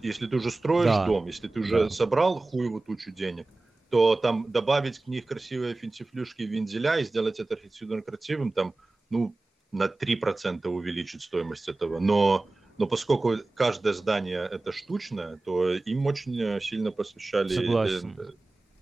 если ты уже строишь Да. дом, если ты уже Да. собрал хуеву тучу денег, то там добавить к них красивые финтифлюшки вензеля и сделать это архитектурно красивым, там, ну, на 3% увеличить стоимость этого. Но, но поскольку каждое здание это штучное, то им очень э, сильно посвящали э, Согласен.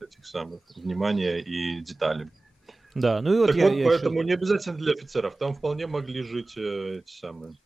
э, этих самых внимания и деталей. Да, ну и вот так я, вот, я поэтому ещё- не обязательно для офицеров. Там вполне могли жить э, эти самые.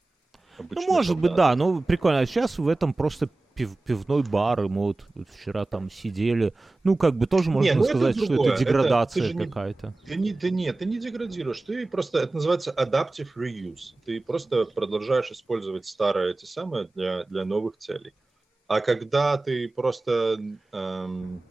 Ну, обычные может быть, солдаты. да, ну, прикольно. А сейчас в этом просто пив- пивной бар, и мы вот вчера там сидели. Ну, как бы тоже можно ну это сказать, что другое. это Это- деградация не- какая-то. Ты не, ты нет, ты не деградируешь, ты просто, это называется adaptive reuse. Ты просто продолжаешь использовать старые эти самые для, для новых целей. А когда ты просто, эм,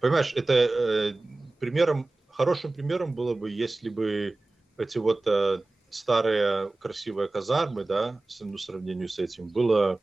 понимаешь, это э, примером, хорошим примером было бы, если бы эти вот э, старые красивые казармы, да, ну, в сравнении с этим, было,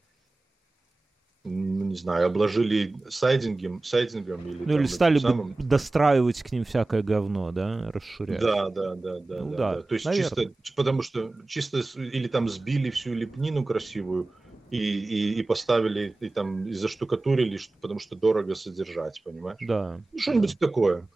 м, не знаю, обложили сайдингом, сайдингом или, Ну, там или стали бы самым- достраивать к ним всякое говно, да, расширять. да, да, да, да, Ну да, да, да. То есть наверно. чисто, потому что чисто или там сбили всю лепнину красивую и, и, и поставили, и там и заштукатурили, потому что дорого содержать, понимаешь? Да. Ну, что-нибудь такое.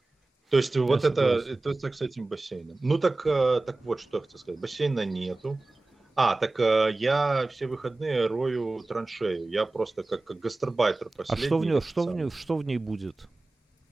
То есть вот это, согласен. это так с этим бассейном. Ну так, э, так вот, что я хотел сказать. Бассейна нету. А, так э, я все выходные рою траншею. Я просто как, как гастарбайтер А последний. что в ней, что в ней, что в ней будет?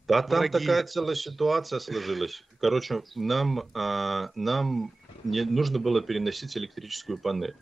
Да, там Враги. такая целая ситуация сложилась. Короче, нам, а, нам не нужно было переносить электрическую панель.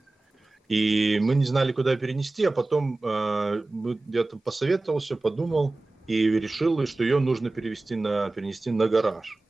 И мы не знали, куда перенести, а потом а, мы- я там посоветовался, подумал и решил, что ее нужно перевести на, перенести на гараж.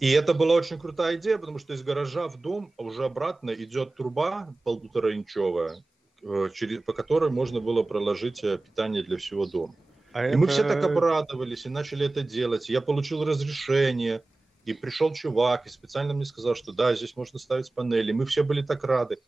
И это была очень крутая идея, потому что из гаража в дом уже обратно идет труба полутораинчевая, э, через, по которой можно было проложить э, питание для всего дома. А И мы все так это- обрадовались и начали это делать. Я получил разрешение, и пришел чувак и специально мне сказал, что да, здесь можно ставить панели. Мы все были так рады.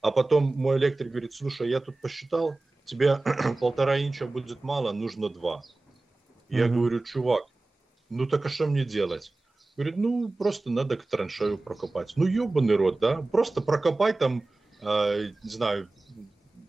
А потом мой электрик говорит, слушай, я тут посчитал, тебе полтора инча будет мало, нужно два. Я Мгм. говорю, чувак, ну так а что мне делать? Говорит, ну просто надо к траншею прокопать. Ну ебаный рот, да? Просто прокопай там, э, не знаю,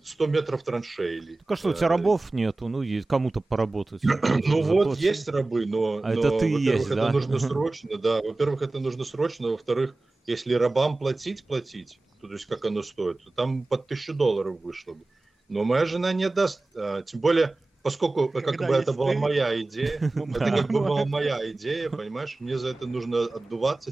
100 метров траншеи. или, Так а что, у э, тебя рабов нету, ну, и кому-то поработать. ну вот, все- есть рабы, но, А но, это ты есть, это да? нужно срочно, да. Во-первых, это нужно срочно, во-вторых, если рабам платить, платить, то есть как оно стоит, то там под тысячу долларов вышло бы. Но моя жена не даст, а, тем более, поскольку как Когда бы это была ты, моя идея, Ну, это как бы была моя идея, понимаешь, мне за это нужно отдуваться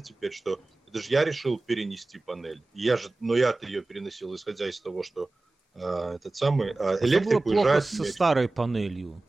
теперь, что это же я решил перенести панель, я же, но я-то ее переносил, исходя из того, что а, этот самый а, было электрик плохо уезжает со старой панелью?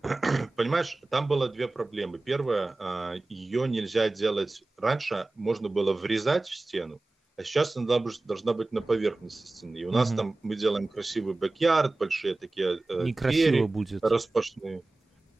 Понимаешь, там было две проблемы. Первая, а, ее нельзя делать. Раньше можно было врезать в стену, а сейчас она должна быть- на поверхности стены. И у нас Мгм. там мы делаем красивый бэк-ярд, большие такие э, Некрасиво двери будет. распашные.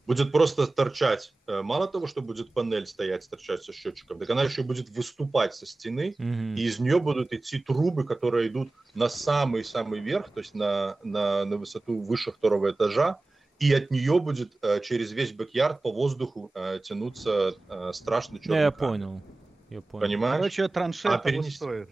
Будет просто торчать. Э, Мало того, что будет панель стоять, торчать со счетчиком, так она еще будет выступать со стены, Мгм. и из нее будут идти трубы, которые идут на самый-самый верх, то есть на, на, на высоту выше второго этажа, и от нее будет э, через весь бэк-ярд по воздуху э, тянуться э, страшно черный я понял. Я понял. Понимаешь? Короче, траншея А того перенести- стоит.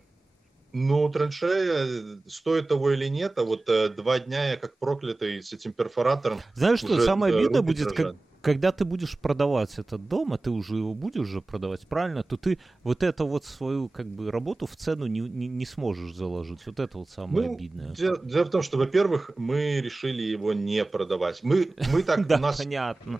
Ну, траншея, стоит того или нет, а вот э, два дня я как проклятый с этим перфоратором. Знаешь, что самое обидное будет, как- когда ты будешь продавать этот дом, а ты уже его будешь же продавать, правильно, то ты вот эту вот свою как бы работу в цену не, не, не сможешь заложить. Вот это вот самое Ну, обидное. Дело, дело в том, что, во-первых, мы решили его не продавать. Мы, мы так, Да, у нас, понятно.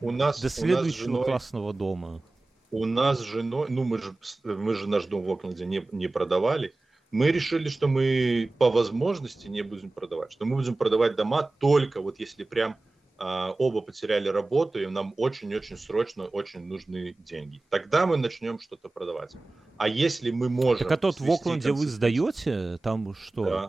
у нас, До следующего классного дома. У нас с женой, ну мы же, мы же наш дом в Окленде не, не продавали. Мы решили, что мы по возможности не будем продавать, что мы будем продавать дома только вот если прям а, оба потеряли работу и нам очень-очень срочно очень нужны деньги. Тогда мы начнем что-то продавать. А если мы можем... Так а тот в Окленде вы концы- сдаете? Там что, Да,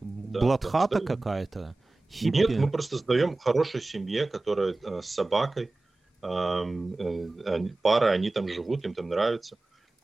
да, блатхата да, какая-то? Нет, мы просто сдаем хорошей семье, которая э, с собакой, э, они- пара, они там живут, им там нравится.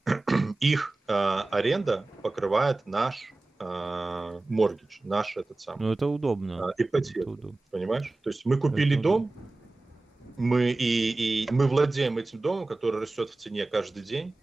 Их э, аренда покрывает наш э, моргидж, наш этот самый, Ну это удобно. э, Это ипотеку, удобно. понимаешь? То есть мы купили Это дом, мы, и, и мы владеем этим домом, который растет в цене каждый день,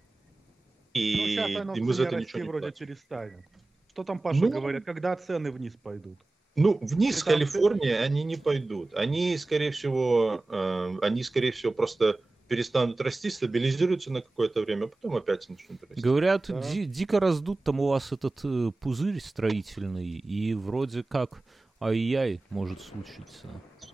Ну, и, оно и мы за это ничего не вроде платим. перестанет. Что там Паша Ну, говорит, когда цены вниз пойдут? Ну, вниз Ты там Калифорнии они не пойдут. Они, скорее всего, э, они, скорее всего, просто перестанут расти, стабилизируются на какое-то время, а потом опять начнут расти. Говорят, Да. ди- дико раздут там у вас этот э, пузырь строительный, и вроде как ай-яй может случиться.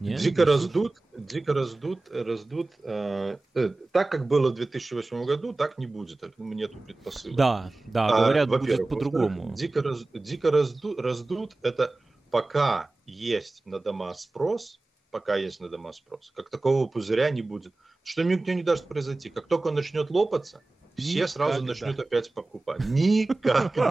Не? Дико Не раздут, дико раздут, раздут. э, э, так, как было в 2008 году, так не будет. Так, ну, Нету предпосылок. Да, да, А, говорят, будет по-другому. Дико, раз- дико разду- раздут, это пока есть на дома спрос, пока есть на дома спрос, как такого пузыря не будет. Что никто не даст произойти. Как только он начнет лопаться, все сразу Никогда. начнут опять покупать. Никогда.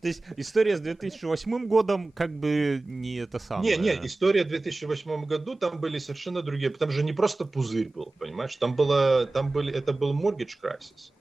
То есть история с 2008 годом как бы не это самое. Не, не, история в 2008 году, там были совершенно другие. Там же не просто пузырь был, понимаешь? Там было, там были, это был mortgage crisis.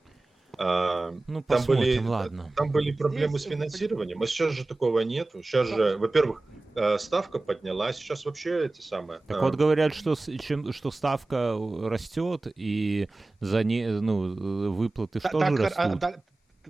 А, Ну, Там посмотрим, были, ладно. там были проблемы с Здесь, э, финансированием, а сейчас же такого нету. Сейчас же, во-первых, э, ставка поднялась, сейчас вообще эти самые. Так э, вот говорят, что, с- чем, что ставка растет, и за не, ну, э, выплаты Та- тоже так, а, растут. так-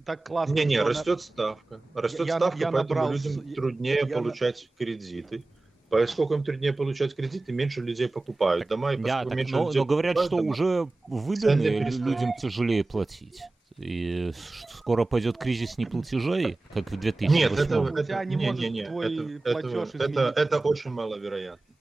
так классно. Не-не, что она- растет ставка. Растет Я- ставка, я поэтому набрал людям с- я- труднее я получать кредиты. Поскольку им труднее получать кредиты, меньше людей покупают дома, и Да, поскольку так, меньше но, людей но говорят, покупают что дома, уже выданные людям тяжелее платить. И скоро пойдет кризис неплатежей, как в 2008 Нет, это, это, не не, не, это, платеж это, это, это очень маловероятно.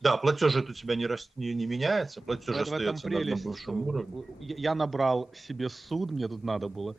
Да, платеж у тебя не, рас- не, не меняется, платеж В- в остается на одном прелесть. бывшем уровне. Я набрал себе суд, мне тут надо было.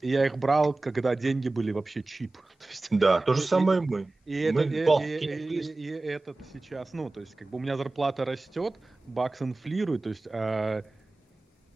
И я их брал, когда деньги были вообще чип. То есть, Да, то же И- самое мы. и, Мы это, и, балки и- и- есть. и этот сейчас, ну, то есть, как бы у меня зарплата растет, бакс инфлирует, то есть, а,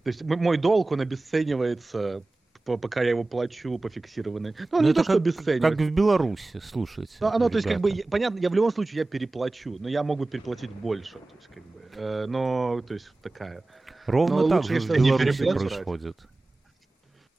то есть мой долг, он обесценивается, по- пока я его плачу по фиксированной. Ну, Ну, не это то, что как, обесценивается. как в Беларуси, слушайте. Ну, оно, то есть, как бы, ребята. я- понятно, я в любом случае я переплачу, но я могу переплатить больше, то есть, как бы, э, но, то есть, такая. Ровно но так лучше, же в Беларуси происходит.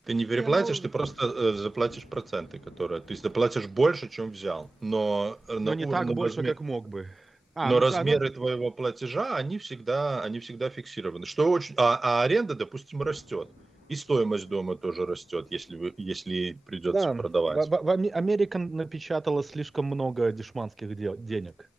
Ты не переплатишь, ты просто э, заплатишь проценты, которые... Ты заплатишь больше, чем взял. Но, э, Но на не уровне так больше, размер- как мог бы. А, но ну да, размеры твоего платежа, они всегда, они всегда фиксированы. Что очень... а, а аренда, допустим, растет. И стоимость дома тоже растет, если, вы, если придется Да, продавать. В, в- в Аме- Америка напечатала слишком много дешманских де- денег.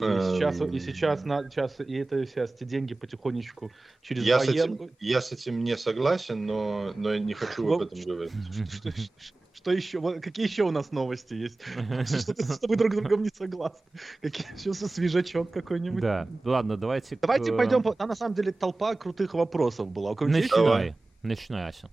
И сейчас, и сейчас, на, сейчас, и это сейчас эти деньги потихонечку через Я с, воен- этим, я с этим не согласен, но, но я не хочу об этом говорить. Что, еще? Какие еще у нас новости есть? Что, ты- что мы друг с другом не согласны? Какие со- свежачок какой-нибудь? Да, ладно, давайте. к- Давайте пойдем. по- Там на самом деле толпа крутых вопросов была. У? Начинай. Начинай, Ася.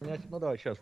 Ну давай, сейчас.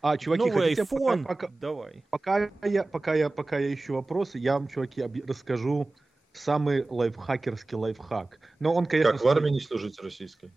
А, чуваки, Новый хотите, пока- iPhone. пока- Давай. Пока я, пока я, пока я ищу вопросы, я вам, чуваки, расскажу самый лайфхакерский лайфхак. Но он, конечно, Как в армии не служить российской?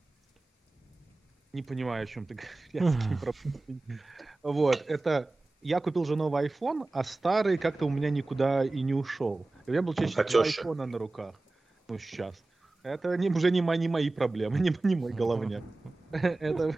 не понимаю, о чем ты говоришь. Вот, это... Я купил же новый iPhone, а старый как-то у меня никуда и не ушел. У меня был чаще теща? айфона на руках. Ну, сейчас. Это не, уже не, мо- не мои проблемы, не, не мой головняк. Это...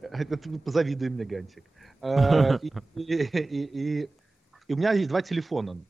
это Позавидуй мне, Гантик. А, И и- и- и- у меня есть два телефона.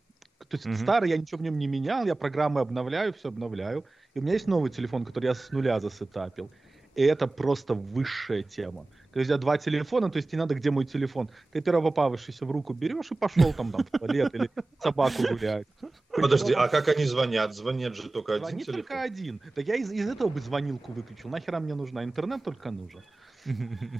То есть старый я ничего в нем не менял, я программы обновляю, все обновляю. И у меня есть новый телефон, который я с нуля засетапил. И это просто высшая тема. То есть у тебя два телефона, то есть не надо, где мой телефон. Ты первопопавшийся в руку берешь и пошел там, там в туалет или собаку гулять. Подожди, а как они звонят? Звонят же только один Звонит телефон. только один. Да я из, из этого бы звонилку выключил. Нахера мне нужна? Интернет только нужен.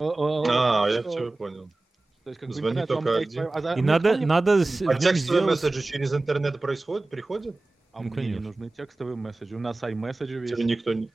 А, я все понял. То есть, как бы звонит интернет вам только один. а за- И ну, надо, надо с- А текстовые сделать- месседжи через интернет происходят, приходят? А Ну, мне не нужны текстовые месседжи. У нас iMessage Тебе есть. никто не...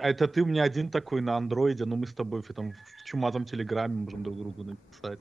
А это ты у меня один такой на андроиде, но мы с тобой в этом в чумазом телеграме можем друг другу написать.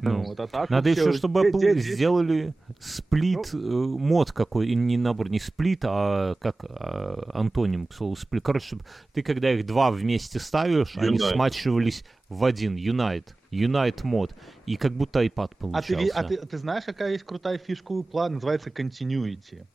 Ну, вот, а так Надо еще, чтобы Apple де- де- сделали сплит э, мод какой, и не набор, не сплит, а как а, антоним, к слову, сплит. Короче, чтобы ты, когда их два вместе ставишь, они смачивались в один, Unite, Unite мод, и как будто iPad А ты, получался. а ты, ты знаешь, какая есть крутая фишка у Apple? Называется Continuity.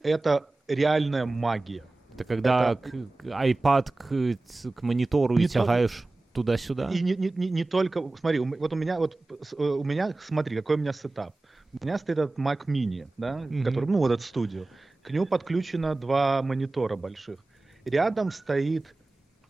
Это реальная магия. Это когда это- к- iPad к, к монитору Не и то- тягаешь туда-сюда. И не, не, не, не только... Смотри, вот у меня, вот, э, у меня, смотри, какой у меня сетап. У меня стоит этот Mac Mini, да, Мгм. который, ну, вот этот студию. К нему подключено два монитора больших. Рядом стоит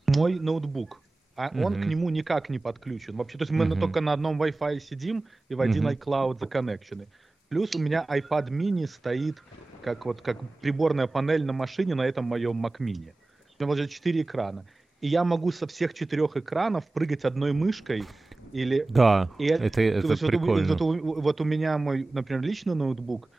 мой ноутбук, а он Мгм. к нему никак не подключен. Вообще, то есть мы Мгм. только на одном Wi-Fi сидим и в один Мгм. iCloud законнекчены. Плюс у меня iPad mini стоит как вот как приборная панель на машине на этом моем Mac mini. У меня вот четыре экрана. И я могу со всех четырех экранов прыгать одной мышкой или Да, и это, то это вот у- прикольно. Вот у, вот у меня мой, например, личный ноутбук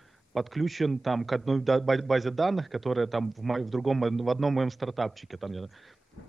подключен там к одной базе данных, которая там в, мо- в другом, в одном моем стартапчике там.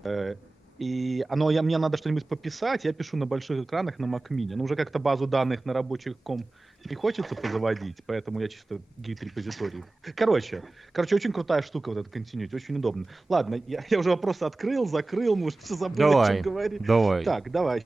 Э, и оно, я, мне надо что-нибудь пописать, я пишу на больших экранах на Mac Mini. Ну, уже как-то базу данных на рабочих ком не хочется позаводить, поэтому я чисто гид репозиторий. Короче, короче, очень крутая штука вот эта Continuity, очень удобно. Ладно, я, я уже вопросы открыл, закрыл, мы уже все забыли, о Давай, чем говорить. давай. Так, давай.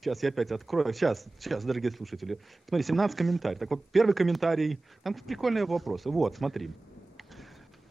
Сейчас я опять открою. Сейчас, сейчас, дорогие слушатели. Смотри, 17 комментариев. Так вот, первый комментарий. Там прикольные вопросы. Вот, смотри.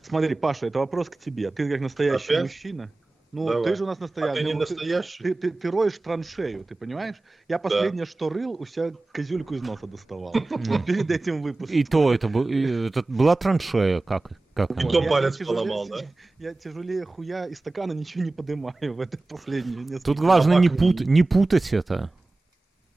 Смотри, Паша, это вопрос к тебе. Ты как настоящий Опять? мужчина. Ну, Давай. ты же у нас А настоящий. ты не Ну, ты- настоящий? ты, ты, ты роешь траншею, ты понимаешь? Я последнее, что рыл, у себя козюльку из носа доставал. Вот перед этим выпуском. И то это, был- и это была траншея, как, как И то палец я тяжелее- поломал, да? Я тяжелее хуя из стакана ничего не поднимаю в это последнее несколько Тут важно не, пут- не путать это.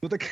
Ну так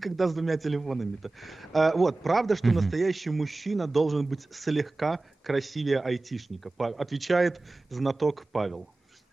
когда с двумя телефонами-то. А, вот, правда, что Мгм. настоящий мужчина должен быть слегка красивее айтишника. Отвечает знаток Павел.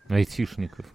Айтишников.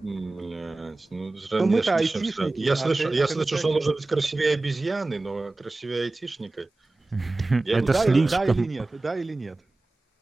Блядь, ну, Ну, ранее слышим, что- айтишники, Я а слышу, ты- я слышу, что он должен быть красивее обезьяны, но красивее айтишника. Я Это не да, или- слишком. нет? Да или нет?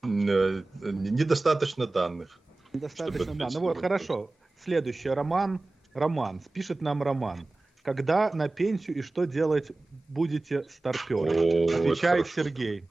Э, Недостаточно данных. Недостаточно, Чтобы да. ответить Ну вот, хорошо. Следующий. Роман. Роман. Пишет нам Роман. Когда на пенсию и что делать будете старперы? Отвечает. Сергей.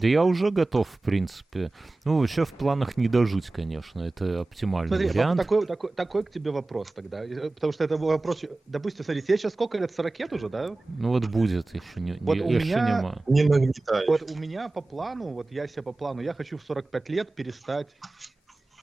Да я уже готов, в принципе. Ну, вообще в планах не дожить, конечно. Это оптимальный Смотри, вариант. такой, такой, такой к тебе вопрос тогда. Э, Потому что это вопрос... Допустим, смотри, тебе сейчас сколько лет? 40 лет уже, да? Ну вот будет еще не, Вот не- у еще меня-. Не нагнетай. Вот у меня по плану, вот я себе по плану, я хочу в 45 лет перестать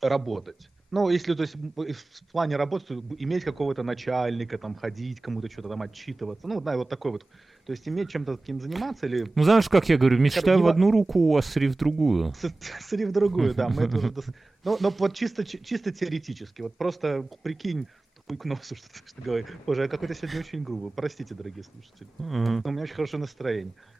работать. Ну, если, то есть, в плане работы, то иметь какого-то начальника, там, ходить, кому-то что-то там отчитываться. Ну, да, вот такой вот. То есть, иметь чем-то таким заниматься или Ну знаешь, как я говорю, мечтай не в одну руку, а сри в другую. сри в другую, да. Мы это уже дос- Ну, но вот чисто, чи- чисто теоретически. Вот просто прикинь, хуй к носу, что, что говорю. Боже, я какой-то сегодня очень грубый. Простите, дорогие слушатели. Мгм. Но у меня очень хорошее настроение.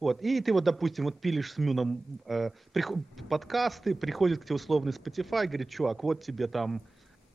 Вот. И ты вот, допустим, вот пилишь с Мюном э, приход- подкасты, приходит к тебе условный Spotify, говорит, чувак, вот тебе там,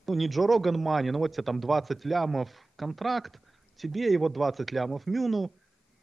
ну не Джо Роган Мани, но вот тебе там 20 лямов контракт, тебе его 20 лямов Мюну,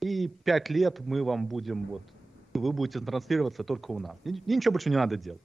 и 5 лет мы вам будем вот, вы будете транслироваться только у нас. И ничего больше не надо делать.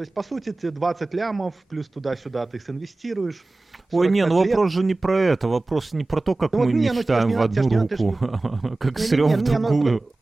То есть, по сути, ты 20 лямов, плюс туда-сюда ты инвестируешь. Ой, не, ну 45 лет- вопрос же не про это, вопрос не про то, как Ну вот мы не, ну, мечтаем ж в не одну не руку, а как срем в не, ну, другую.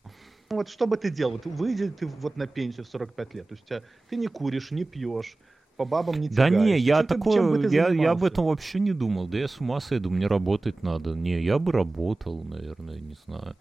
Ну вот что бы ты делал? Вот выйди ты вот на пенсию в 45 лет. То есть тебя- ты не куришь, не пьешь, по бабам не Да не, тягаешь. я ты- такое, ты я, я об этом вообще не думал. Да я с ума сойду, мне работать надо. Не, я бы работал, наверное, не знаю.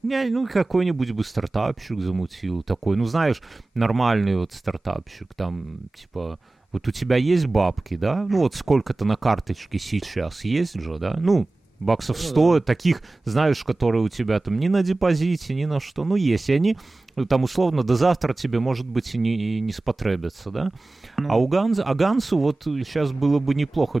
Ну, какой-нибудь бы стартапщик замутил такой. Ну, знаешь, нормальный вот стартапщик, там, типа, вот у тебя есть бабки, да? Ну, вот сколько-то на карточке сейчас есть же, да? Ну, баксов Ну да. 100, таких, знаешь, которые у тебя там ни на депозите, ни на что. Ну, есть, и они, ну, там, условно, до завтра тебе, может быть, и не, и не спотребятся, да? Ну, А у Ганс, а Гансу вот сейчас было бы неплохо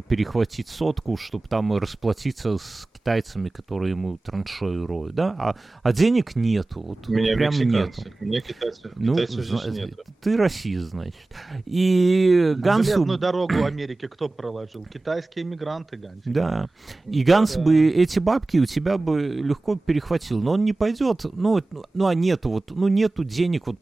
перехватить сотку, чтобы там расплатиться с китайцами, которые ему траншею роют, да? А, а денег нету, вот У меня прям мексиканцы. нету. У меня китайцев, Ну, китайцев здесь зна- нет. ты расист, значит. И Гансу... Железную дорогу Америки кто проложил? Китайские иммигранты, Ганс. Да. И Ганс Да. бы эти бабки у тебя бы легко перехватил. Но он не пойдет. Ну, ну, ну, а нету вот, ну, нету денег, вот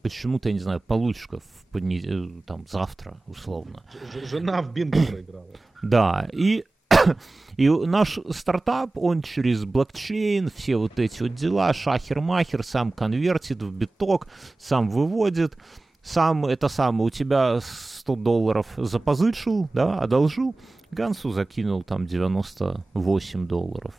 почему-то, я не знаю, получишь-ка в понед- э, там завтра, условно. Ж- Жена в бинго проиграла. Да, и, и наш стартап, он через блокчейн, все вот эти вот дела, шахер-махер, сам конвертит в биток, сам выводит, сам это самое, у тебя 100 долларов запозычил, да, одолжил, Гансу закинул там 98 долларов.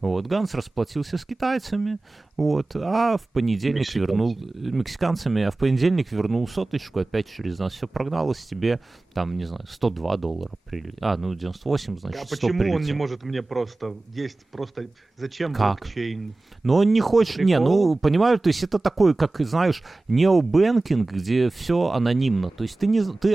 Вот, Ганс расплатился с китайцами, вот, а в понедельник Мексиканцами. вернул мексиканцами, а в понедельник вернул соточку, опять через нас все прогналось, тебе там, не знаю, 102 доллара прилетело. А, ну 98, значит, А 100 почему он не может мне просто есть просто зачем Как? блокчейн? Но он не хочет, не, Прикол. ну, понимаю, то есть это такой, как, знаешь, необэнкинг, где все анонимно, то есть ты, не, ты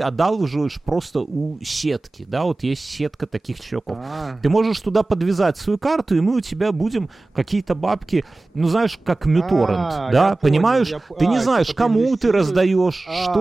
одалживаешь просто у сетки, да, вот есть сетка таких чуваков. А, Ты можешь туда подвязать свою карту, и мы у тебя будем какие-то бабки, ну знаешь, как мюторрент, А, да, я понял, понимаешь? я Ты не а, знаешь, типа кому ты раздаешь, а, что.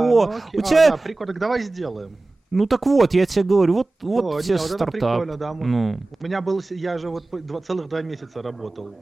ну у А, тебя, да, прикольно, давай сделаем. ну так вот, я тебе говорю, вот, вот О, тебе не, вот это стартап. прикольно, да, Ну, У меня был, я же вот два, целых два месяца работал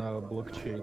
на блокчейн.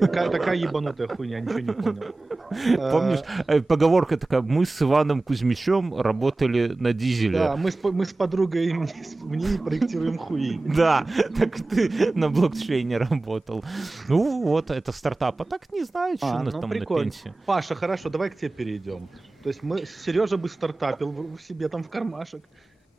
Такая, такая ебанутая хуйня, ничего не понял. помнишь, э, поговорка такая, мы с Иваном Кузьмичем работали на дизеле. Да, мы с, мы с подругой мне- проектируем хуи. Да, так ты на блокчейне работал. Ну вот, это стартап. А так не знаю, что А, у нас ну там на пенсии. Паша, хорошо, давай к тебе перейдем. То есть мы, Сережа бы стартапил в- себе там в кармашек,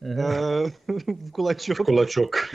в кулачок. Кулачок.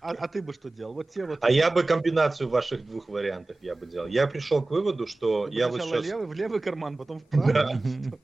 А, а ты бы что делал? Вот те вот. А я бы комбинацию ваших двух вариантов я бы делал. Я пришел к выводу, что ты бы я вот сейчас... левый, в левый карман, потом в правый.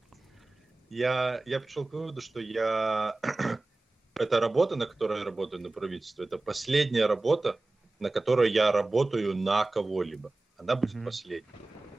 Я, я пришел к выводу, что я... Эта работа, на которой я работаю на правительстве, это последняя работа, на которой я работаю на кого-либо. Она будет последней.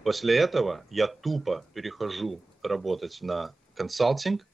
После этого я тупо перехожу работать на консалтинг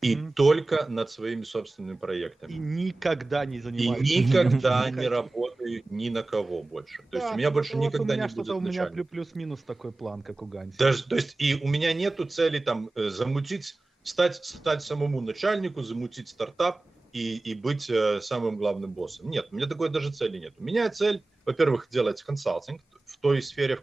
и Мгм. только над своими собственными И проектами. никогда не И занимаюсь. никогда не работаю ни на кого больше. То есть Да, у меня больше никогда у меня не будет у меня плюс-минус такой план, как у Ганси. Даже, то есть и у меня нету цели там э, замутить, стать, стать самому начальнику, замутить стартап и, и быть э, самым главным боссом. Нет, у меня такой даже цели нет. У меня цель, во-первых, делать консалтинг в той сфере, в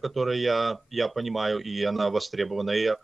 которой я, я понимаю, и она востребована. И я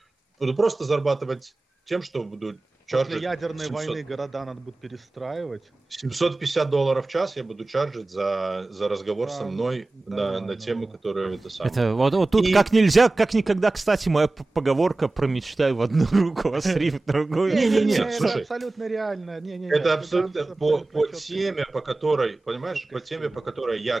буду просто зарабатывать тем, что буду чаржить... После ядерной 700... войны города надо будет перестраивать. 750 долларов в час я буду чаржить за, за разговор да, со мной да, на, да, на тему, да. которую это самое. Это, вот, вот тут И... как нельзя, как никогда, кстати, моя поговорка про мечтай в одну руку, а сри в другую. Не-не-не, это абсолютно реально. Не, не, это абсолютно по, по теме, по которой, понимаешь, по теме, по которой я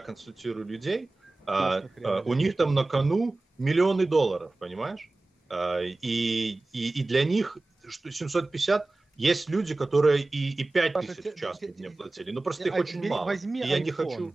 консультирую людей, а, а, у них там на кону миллионы долларов, понимаешь? А, и, и, и для них что 750 есть люди, которые и, и 5 Паша, тысяч в час мне платили, но просто их очень мало. Возьми я не хочу...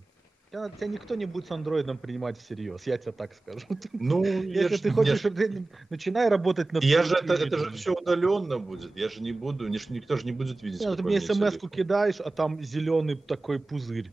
Тебя, тебя никто не будет с андроидом принимать всерьез, я тебе так скажу. Ну, если ты хочешь, я... ты, начинай работать над Я же это, это же все удаленно будет. Я же не буду, никто же не будет видеть. Нет, ты мне смс-ку кидаешь, а там зеленый такой пузырь.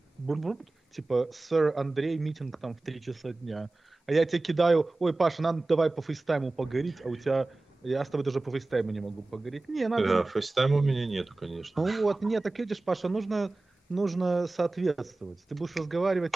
Типа, сэр Андрей, meeting там в 3 часа дня. А я тебе кидаю, ой, Паша, надо давай по FaceTime'у поговорить, а у тебя я с тобой даже по фейстайму не могу поговорить. Не, надо... Да, FaceTime'а у меня нету, конечно. Ну вот, нет, так видишь, Паша, нужно, нужно соответствовать. Ты будешь разговаривать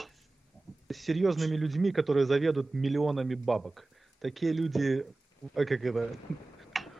с серьезными людьми, которые заведут миллионами бабок. Такие люди, как это,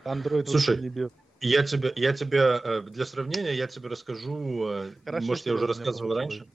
Android Слушай, не бьет. Я тебе, я тебе, э, для сравнения, я тебе расскажу, э, Хорошо, может, я уже рассказывал раньше.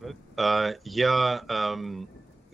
Да? А, я,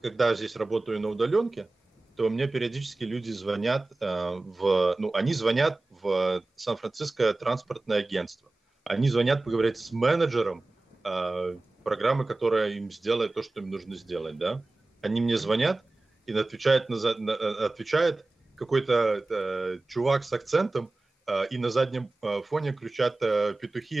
когда здесь работаю на удаленке, то мне периодически люди звонят э, в, ну, они звонят в Сан-Франциско транспортное агентство. Они звонят поговорить с менеджером э, программы, которая им сделает то, что им нужно сделать, да. Они мне звонят и отвечает, на, на, э, отвечает какой-то э, чувак с акцентом, э, и на заднем э, фоне кричат э, петухи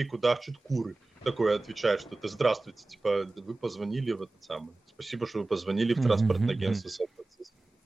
и кудахчут куры. Такое отвечает, что ты здравствуйте, типа вы позвонили в этот самый. Спасибо, что вы позвонили в транспортное агентство Сан-Франциско.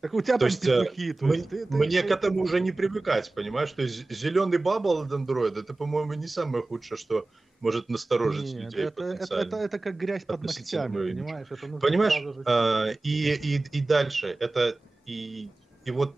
Так у тебя то там есть, э, петухи. То есть, ты, мне ты... к этому уже не привыкать, понимаешь? То есть зеленый бабл от андроида, это, по-моему, не самое худшее, что может насторожить Нет, людей это, это, это, это как грязь под ногтями, понимаешь? Это понимаешь? А, и, и, и дальше, это и, и вот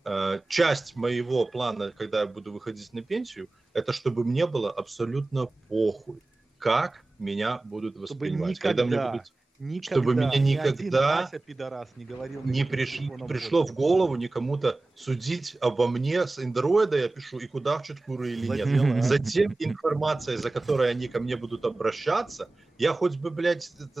а, часть моего плана, когда я буду выходить на пенсию, это чтобы мне было абсолютно похуй, как меня будут воспринимать. Когда мне будут Никогда, чтобы меня никогда ни пидорас не, говорил не приш, пришло в голову никому-то судить обо мне с андроида, я пишу, и куда в куры или нет. Затем информация, за которой они ко мне будут обращаться, я хоть бы, блядь, это,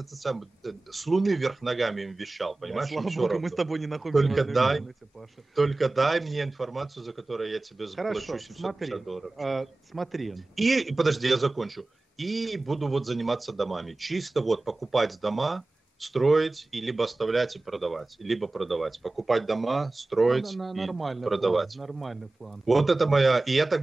это сам, э, с луны вверх ногами им вещал, понимаешь? Да, слава богу, мы с тобой не находимся только дай, Паша. Только дай мне информацию, за которую я тебе заплачу Хорошо, 750 смотри, долларов. Э, смотри. И, подожди, я закончу и буду вот заниматься домами. Чисто вот покупать дома, строить и либо оставлять и продавать, либо продавать. Покупать дома, строить ну, и нормальный продавать. План, нормальный план. Вот это моя... И я так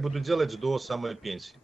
буду делать до самой пенсии.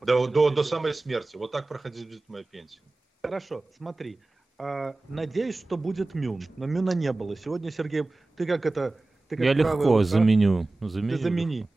До, до, до самой смерти. Вот так проходить будет моя пенсия. Хорошо, смотри. А, надеюсь, что будет Мюн. Но Мюна не было. Сегодня, Сергей, ты как это... Ты как я легко рука, заменю. заменю. Ты замени.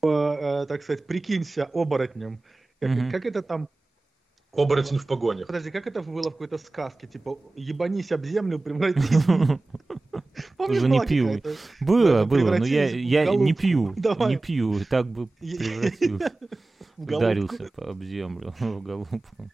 По, э, так сказать, прикинься оборотнем как, угу. как это там? Оборотень в погонях. Подожди, как это было в какой-то сказке? Типа, ебанись об землю, превратись Уже не пью. Было, было, но я, не пью. Не пью, так бы превратился. Ударился об землю в голубку.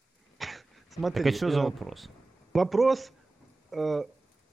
Смотри. Так а что за э, вопрос? Вопрос, э,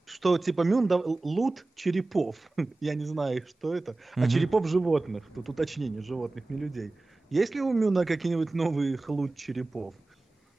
что типа Мюн дал лут черепов. Я не знаю, что это. А черепов животных. Тут уточнение животных, не людей. Есть ли у Мюна какие-нибудь новые хлуд черепов?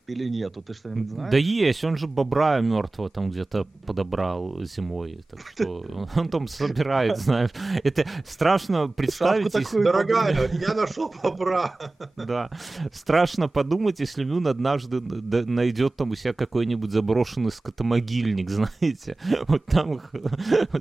Или нету, ты что-нибудь знаешь? Да есть, он же бобра мертвого там где-то подобрал зимой, так что он там собирает, знаешь. Это страшно представить. Если... Дорогая, я нашел бобра. Да, страшно подумать, если Мюн однажды найдет там у себя какой-нибудь заброшенный скотомогильник, знаете. Вот там их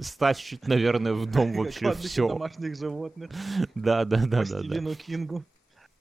стащит, наверное, в дом вообще все. домашних животных. Да, да, да, да. Стивену Кингу.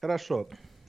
Хорошо.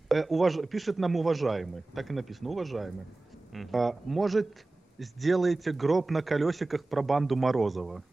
Э, уваж... Пишет нам уважаемый. Так и написано, уважаемый. Угу. А, может, сделаете гроб на колесиках про банду Морозова?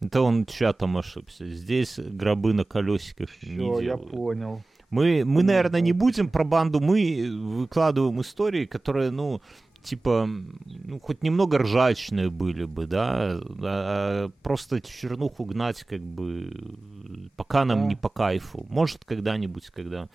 Это он чатом ошибся. Здесь гробы на колесиках Все, не делают. я понял. Мы, мы, наверное, не будем про банду, мы выкладываем истории, которые, ну, типа, ну, хоть немного ржачные были бы, да, а просто чернуху гнать, как бы, пока нам да. не по кайфу. Может, когда-нибудь, когда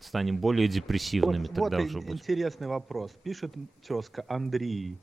станем более депрессивными, вот, тогда вот уже будет. интересный вопрос. Пишет тезка Андрей.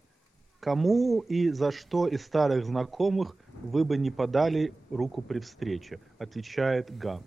Кому и за что из старых знакомых вы бы не подали руку при встрече? Отвечает Ганс.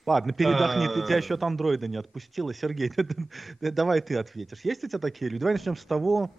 Ладно, передохни, ты тебя еще от андроида не отпустила. Сергей, давай ты ответишь. Есть у тебя такие люди? Давай начнем с того,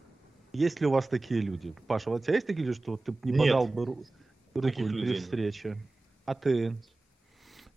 есть ли у вас такие люди. Паша, вот у тебя есть такие люди, что ты не подал бы руку при встрече? А ты?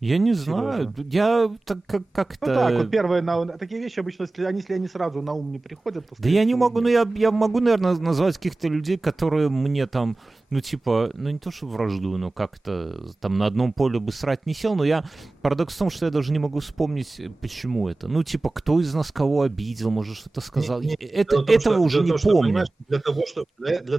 Я не знаю. Я так как как-то. Ну так вот первые на такие вещи обычно, если они, если они сразу на ум не приходят, то. Да я не могу, ну я я могу, наверное, назвать каких-то людей, которые мне там, ну типа, ну не то что вражду, но как-то там на одном поле бы срать не сел, но я парадокс в том, что я даже не могу вспомнить, почему это. Ну типа, кто из нас кого обидел, может что-то сказал. Не, не, это том, этого что, уже не того, помню. Что, для того, что для, для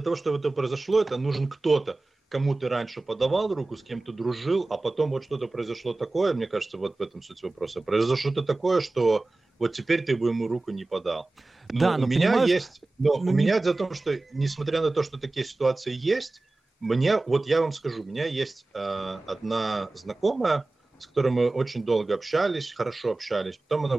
того, чтобы это произошло, это нужен кто-то кому ты раньше подавал руку, с кем ты дружил, а потом вот что-то произошло такое, мне кажется, вот в этом суть вопроса, произошло что-то такое, что вот теперь ты бы ему руку не подал. Но да, но у меня есть, но ну, у меня дело в том, что несмотря на то, что такие ситуации есть, мне, вот я вам скажу, у меня есть э, одна знакомая, с которой мы очень долго общались, хорошо общались. Потом она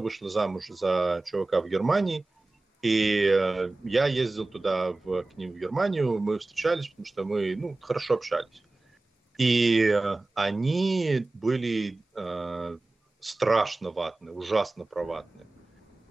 вышла замуж за чувака в Германии. И э, я ездил туда в, к ним в Германию, мы встречались, потому что мы ну, хорошо общались. И э, они были э, страшно ватные, ужасно проватные.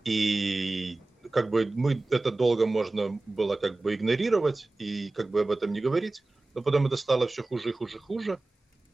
И как бы мы это долго можно было как бы игнорировать и как бы об этом не говорить, но потом это стало все хуже и хуже и хуже.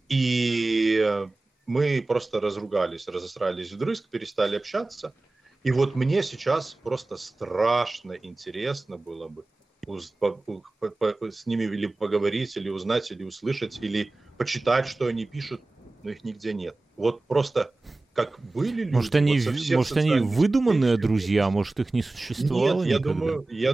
И э, мы просто разругались, разосрались вдрызг, перестали общаться – и вот мне сейчас просто страшно интересно было бы с ними или поговорить, или узнать, или услышать, или почитать, что они пишут, но их нигде нет. Вот просто как были люди. Может, они, вот может, они выдуманные сетях, друзья, может, их не существовало Нет, я думаю, я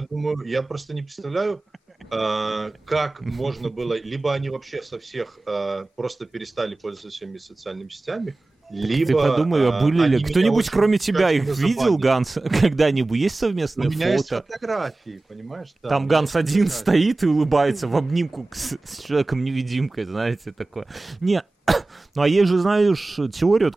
думаю, я просто не представляю, э, как можно было, либо они вообще со всех э, просто перестали пользоваться всеми социальными сетями, либо, Ты подумай, а были ли кто-нибудь, кроме тебя, их видел, Ганс, когда-нибудь? Есть совместные фото? У меня есть фотографии, понимаешь? Да, Там Ганс один стоит и улыбается в обнимку с, с человеком-невидимкой, знаете, такое. Не, ну а есть же, знаешь, теорию, вот,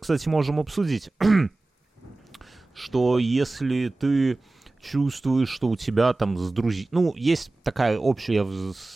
кстати, можем обсудить, что если ты чувствуешь, что у тебя там с друзьями... Ну, есть такая общая, я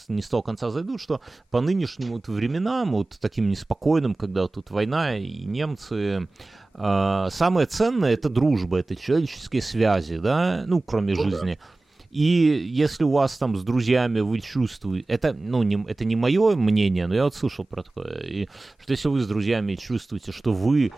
не с того конца зайду, что по нынешним вот временам, вот таким неспокойным, когда тут война и немцы, э, самое ценное — это дружба, это человеческие связи, да, ну, кроме ну, жизни. Да. И если у вас там с друзьями вы чувствуете, это, ну, не, это не мое мнение, но я вот слышал про такое, и, что если вы с друзьями чувствуете, что вы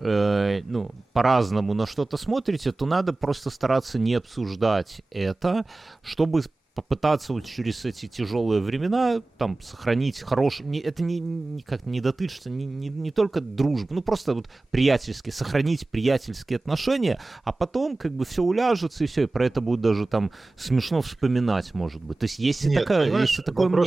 э, ну, по-разному на что-то смотрите, то надо просто стараться не обсуждать это, чтобы попытаться вот через эти тяжелые времена там сохранить хороший, не, это не, не как не дотычется, не, не, не только дружба, ну просто вот приятельские, сохранить приятельские отношения, а потом как бы все уляжется и все, и про это будет даже там смешно вспоминать, может быть. То есть есть Нет, такая, есть такое вопрос,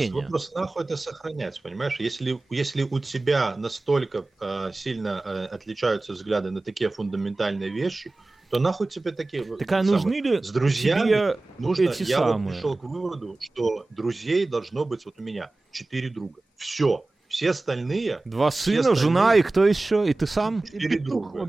мнение. Вопрос нахуй это сохранять, понимаешь? Если, если у тебя настолько э, сильно э, отличаются взгляды на такие фундаментальные вещи, то нахуй тебе такие... Так а нужны ли с друзьями нужно, эти я самые? вот пришел к выводу, что друзей должно быть вот у меня четыре друга. Все. Все остальные... Два сына, остальные... жена и кто еще? И ты сам? Четыре друга.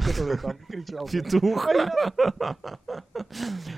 Петух.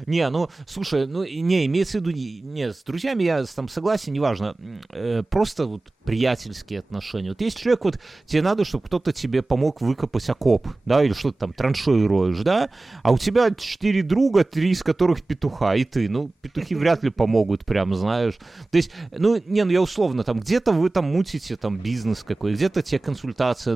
Не, ну, слушай, ну, не, имеется в виду, не, с друзьями я там согласен, неважно, э, просто вот приятельские отношения. Вот есть человек, вот тебе надо, чтобы кто-то тебе помог выкопать окоп, да, или что-то там, траншею роешь, да, а у тебя четыре друга, три из которых петуха, и ты, ну, петухи вряд ли помогут, прям, знаешь. То есть, ну, не, ну, я условно, там, где-то вы там мутите, там, бизнес какой, где-то тебе консультация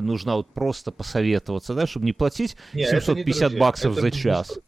нужна, вот просто посоветоваться, да, чтобы не платить не, 750 не баксов за час.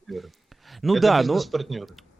Ну это да, но...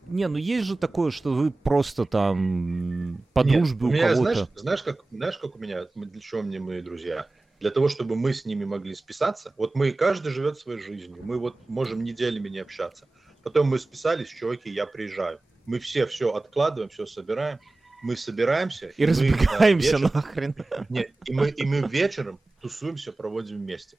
Не, ну есть же такое, что вы просто там по Нет, дружбе у, меня, кого-то. Знаешь, знаешь, как, знаешь, как у меня, для чего мне мои друзья? Для того, чтобы мы с ними могли списаться. Вот мы, каждый живет своей жизнью. Мы вот можем неделями не общаться. Потом мы списались, чуваки, я приезжаю. Мы все все откладываем, все собираем. Мы собираемся. И, и разбегаемся мы, вечером, нахрен. Нет, и мы, и мы вечером тусуемся, проводим вместе.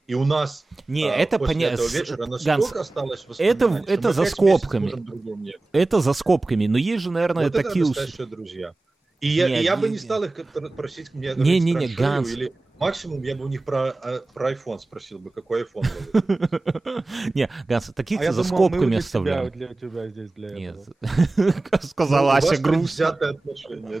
И у нас не, а, это после понятно. этого вечера настолько Ганс, осталось это, это за скобками. нет. Это за скобками. Но есть же, наверное, Вот это такие... ус- настоящие друзья. И я, Не, и я бы не, не стал их пр- просить мне Не, не, не, Ганс. или максимум я бы у них про, а, про iPhone спросил бы, какой iPhone был. Не, Ганс, таких А за скобками тебя, для тебя здесь для Нет. Сказала Ну, Ася У вас грустно. отношение,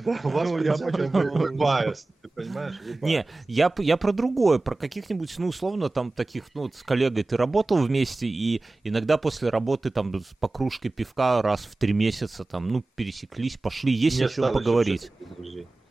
да? У вас Ну, вы biased, ты понимаешь? Не, я, п- я про другое, про каких-нибудь, ну, условно, там, таких, ну, с коллегой ты работал вместе, и иногда после работы, там, с- по кружке пивка раз в три месяца, там, ну, пересеклись, пошли, есть о чем поговорить.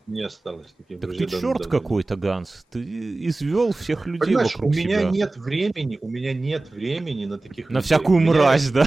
Не осталось таких Так друзей. ты черт какой-то, Ганс. Ты извел всех людей Понимаешь, у вокруг меня себя. нет времени, у меня нет времени на таких На людей. всякую У меня- мразь, да?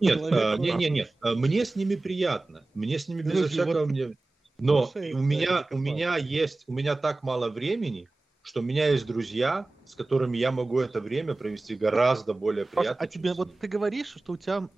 Нет, а, не, прав. не, нет. а, Мне с ними приятно. Мне с ними без Слушай, всякого вот мне. Но слушай, у меня, у меня есть, у меня так мало времени, что у меня есть друзья, с которыми я могу это время провести гораздо более Паша, приятно. а чем тебе вот ты говоришь, что у тебя,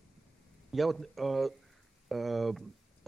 я вот, э, э,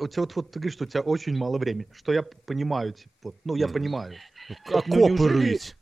у тебя вот, вот ты говоришь, что у тебя очень мало времени, что я понимаю, типа, вот, ну я Мгм. понимаю. Окопы Ну, неужели- рыть.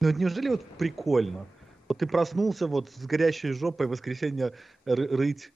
Но неужели вот прикольно? Вот ты проснулся вот с горящей жопой в воскресенье ры- рыть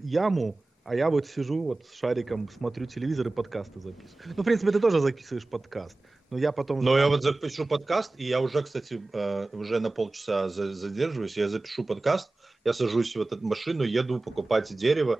яму, а я вот сижу вот с шариком, смотрю телевизор и подкасты записываю. Ну, в принципе, ты тоже записываешь подкаст, но я потом... Но я вот запишу подкаст, и я уже, кстати, э, уже на полчаса за- задерживаюсь. Я запишу подкаст, я сажусь в эту машину, еду покупать дерево,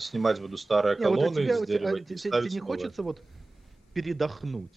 снимать буду старые Не, вот а колонны тебе, из тебя- дерева. а и тебе- тебе не новые. хочется вот передохнуть?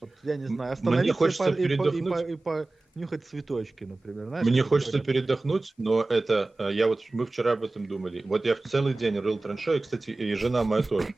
Вот, я не знаю, мне остановиться и хочется по- и, по- и, передохнуть. по- и понюхать цветочки, например. Знаешь, Мне хочется говорят? передохнуть, но это э, я вот мы вчера об этом думали. Вот я в целый день рыл траншею, кстати, и жена моя тоже.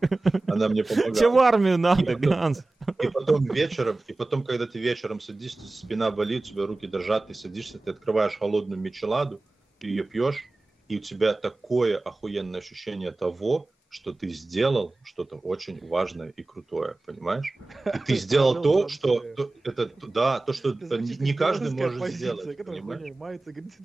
Она мне Тебе в помогала. армию надо, потом- Ганс. И потом вечером, и потом, когда ты вечером садишься, спина болит, у тебя руки дрожат, ты садишься, ты открываешь холодную мечеладу, ты ее пьешь, и у тебя такое охуенное ощущение того, что ты сделал что-то очень важное и крутое, понимаешь? И ты сделал то, что то- это да, то, что не каждый может сделать, понимаешь?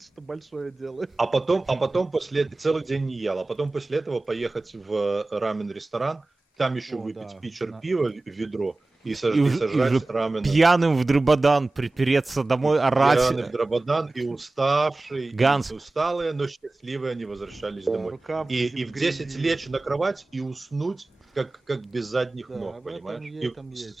что большое дело. А потом, а потом после целый день не ел, а потом после этого поехать в рамен-ресторан, там еще выпить питчер пива в ведро и, саж- И и в- и уже рамен. Пьяным в Дрыбадан припереться домой, орать. Пьяный в Драбадан и уставший, и Ганс. усталые, но счастливые они возвращались домой. Рука И, и в 10 грязи. лечь на кровать и уснуть, как, как без задних Да, ног, понимаешь? е- И там есть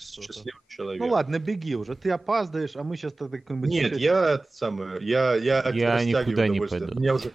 счастливый человек. Ну ладно, беги уже, ты опаздываешь, а мы сейчас какой-нибудь... Нет, я это самое, я, я, от- Я никуда не пойду. Меня уже,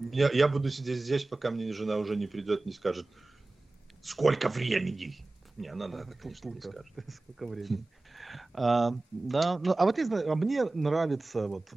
я, я буду сидеть здесь, пока мне жена уже не придет, не скажет, сколько времени. Не, она, да, конечно, не скажет. Сколько времени. А, да, ну, а вот не знаю, а мне нравится вот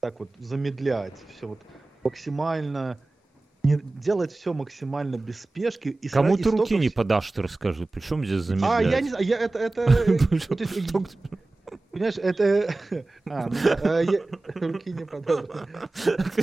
так вот замедлять все вот максимально не, делать все максимально без спешки. И Кому сра- и ты руки не подашь, ты расскажи. Причем здесь А, замедлять? я не знаю, я, это, это, Понимаешь, это, а, ну, а, я руки не подам.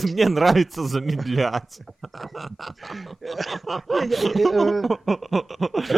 Мне нравится замедлять. Я,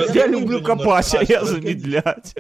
э, Я я люблю копать, а я замедлять.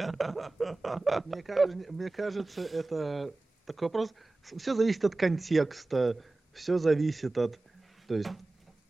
Мне, кажется, это такой вопрос. Все зависит от контекста, все зависит от, то есть,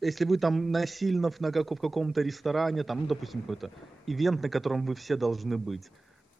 если вы там насильно в, на как, в каком-то ресторане, там, ну, допустим, какой-то ивент, на котором вы все должны быть,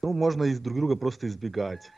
ну, можно из друг друга просто избегать.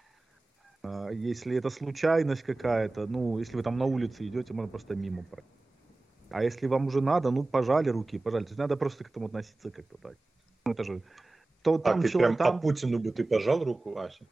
А, Если это случайность какая-то, ну, если вы там на улице идете, можно просто мимо пройти. А если вам уже надо, ну, пожали руки, пожали. То есть надо просто к этому относиться как-то так. Ну, это же... То, А там ты человек- прям там- по Путину бы ты пожал руку, Ася?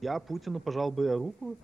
я Путину пожал бы я руку.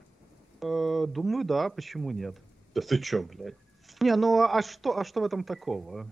Э, думаю, да, почему нет? Да ты чё, блядь? Не, ну а что, а что в этом такого?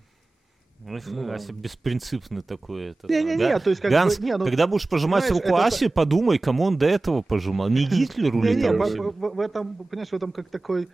Ну, Ну, Ася беспринципный такой. это, Не-не-не, да? то есть как Ганс, бы... Не, ну, когда будешь пожимать руку это- Асе, подумай, кому он до этого пожимал. Не Гитлеру ли не, не, там? в, в- этом, понимаешь, в этом как такой...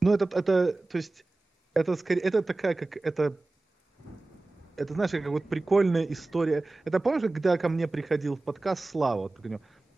Ну, это, это, то есть, это скорее, это такая, как, это, это, знаешь, как вот прикольная история. Это помнишь, когда ко мне приходил в подкаст Слава, вот,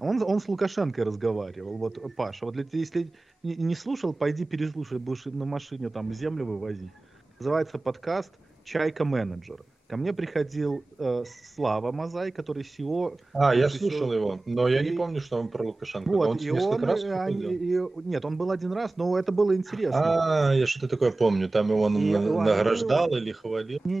он, он с Лукашенко разговаривал, вот, Паша, вот если не, не слушал, пойди переслушай, будешь на машине там землю вывозить. Называется подкаст «Чайка менеджера». Ко мне приходил э, Слава Мазай, который SEO А, я слушал его, но я не И- помню, что он про Лукашенко. Вот, он и он, раз э, они- и- нет, он был один раз, но это было интересно. А, я что-то такое помню. Там его он И на- они- награждал или хвалил. Не,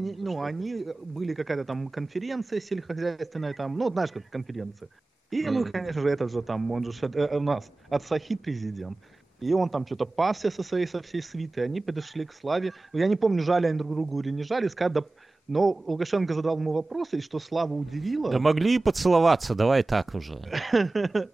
не, ну, они были какая-то там конференция сельскохозяйственная, там, ну, знаешь, как конференция. И, ну, конечно же, этот же там, он же э, у нас от Сахи президент. И он там что-то пасся со своей, со всей свитой. Они подошли к Славе. Я не помню, жали они друг другу или не жали. Сказали, да, но Лукашенко задал ему вопрос, и что Слава удивило... Да могли и поцеловаться, давай так уже.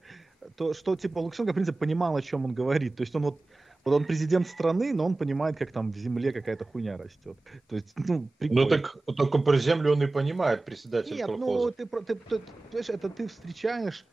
То, что, типа, Лукашенко, в принципе, понимал, о чем он говорит. То есть он вот вот он президент страны, но он понимает, как там в земле какая-то хуйня растет. То есть, ну, прикольно. Ну, так только про землю он и понимает, председатель Нет, колхоза. ну, ты, ты, ты, ты, это ты встречаешь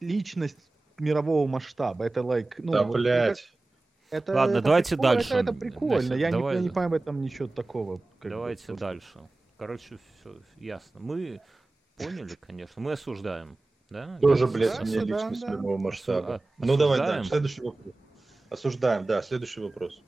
личность мирового масштаба. Это, like, ну, да, вот, блядь. Это, Ладно, это давайте прикольно, дальше. Это, это прикольно. Дальше, я, давай, не, я не понимаю в этом ничего такого. Давайте бы, дальше. Короче, все ясно. Мы поняли, конечно. Мы осуждаем. Да? Тоже, блядь, мне личность да, мирового масштаба. А, ну, давай, да, следующий вопрос. Осуждаем, да. Следующий вопрос.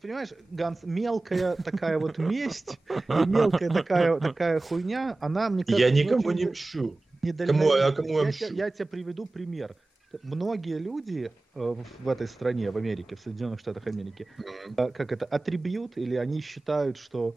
Понимаешь, Ганс, мелкая такая вот месть, мелкая такая, такая хуйня, она, мне кажется... Я никому не мщу. Кому, а кому я, я, я, тебе приведу пример. Многие люди э, в этой стране, в Америке, в Соединенных Штатах Америки, mm-hmm. как это, атрибьют, или они считают, что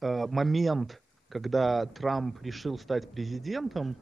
э, момент, когда Трамп решил стать президентом,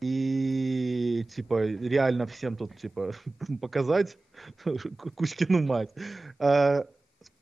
и типа реально всем тут типа показать Кузькину мать. А,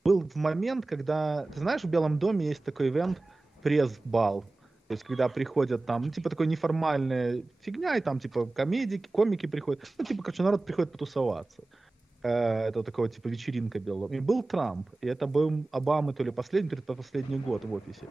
был в момент, когда, ты знаешь, в Белом доме есть такой ивент пресс-бал. То есть, когда приходят там, ну, типа, такой неформальная фигня, и там, типа, комедики, комики приходят. Ну, типа, короче, народ приходит потусоваться. Э, это такого, типа, вечеринка Белого. И был Трамп. И это был Обама то ли последний, то ли последний год в офисе.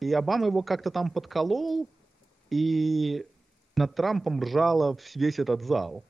И Обама его как-то там подколол, и над Трампом ржало весь этот зал.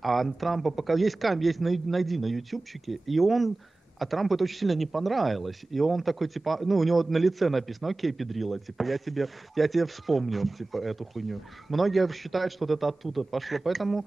А Трампа пока есть кам, есть найди на ютубчике, и он, а Трампу это очень сильно не понравилось, и он такой типа, ну у него на лице написано, окей, педрила, типа я тебе, я тебе вспомню, типа эту хуйню. Многие считают, что вот это оттуда пошло, поэтому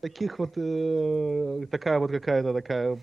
таких вот э, такая вот какая-то такая.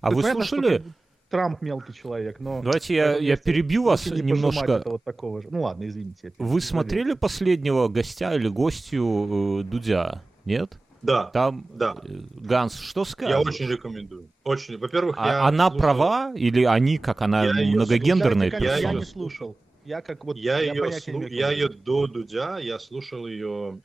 А вы слушали? Трамп мелкий человек, но... Давайте я, я перебью вас не немножко. Вот такого же. Ну ладно, извините. Вы смотрели последнего гостя или гостью э, Дудя? Нет? Да. Там да. Э, Ганс, что скажешь? Я очень рекомендую. Очень. Во-первых, а, я она слушал... права или они, как она я многогендерная персона? Я, не слушал. Я как вот я, я ее слу... я ее до Дудя, я слушал ее.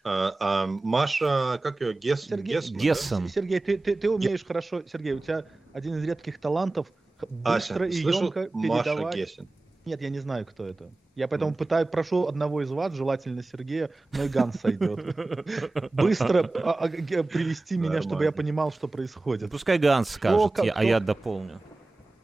А, а Маша, как ее Гес... Сергей, Гессен. Да? Сергей, ты, ты, ты умеешь я... хорошо, Сергей, у тебя один из редких талантов быстро Ася, и емко передавать. Маша Гессен. Нет, я не знаю, кто это. Я поэтому mm. пытаюсь, прошу одного из вас, желательно Сергея, но и Ганс сойдет. Быстро а, а, привести меня, чтобы я понимал, что происходит. Пускай Ганс скажет, а я дополню.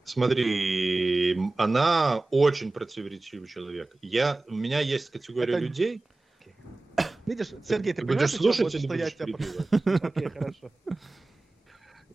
Смотри, она очень противоречивый человек. Я, у меня есть категория Это... людей. Видишь, Сергей, ты, ты будешь слушать или будешь тебя... Окей, хорошо.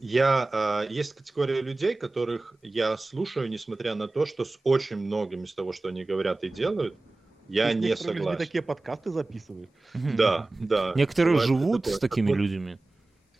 Я, э, есть категория людей, которых я слушаю, несмотря на то, что с очень многим из того, что они говорят и делают, я Ты не согласен. такие подкасты записывают. Да, да. Некоторые живут с такими людьми.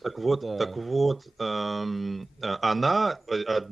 Так вот, да. так вот, эм, она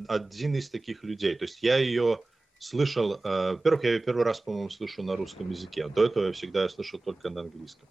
один из таких людей. То есть я ее слышал, э, во-первых, я ее первый раз, по-моему, слышу на русском языке. До этого я всегда слышал только на английском.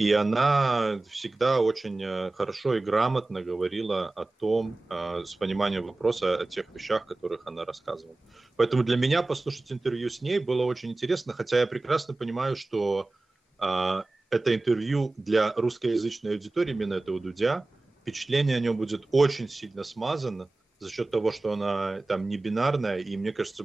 И она всегда очень э, хорошо и грамотно говорила о том, э, с пониманием вопроса, о тех вещах, которых она рассказывала. Поэтому для меня послушать интервью с ней было очень интересно, хотя я прекрасно понимаю, что э, это интервью для русскоязычной аудитории, именно этого Дудя, впечатление о нем будет очень сильно смазано за счет того, что она там не бинарная, и мне кажется,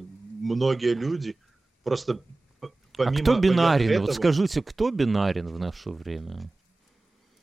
многие люди просто Помимо, а кто бинарен? Этого... Вот скажите, кто бинарен в наше время?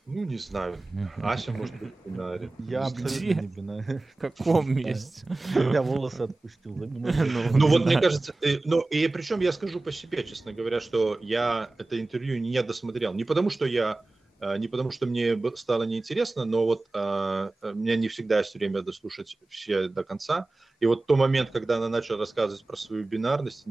Ну, не знаю. Ася может быть бинарен. Я абсолютно не бинарен. В каком месте? Я волосы отпустил. Ну, ну вот мне кажется, э, ну и причем я скажу по себе, честно говоря, что я это интервью не досмотрел. Не потому, что я э, не потому, что мне стало неинтересно, но вот а, мне не всегда есть время дослушать все до конца. И вот тот момент, когда она начала рассказывать про свою бинарность и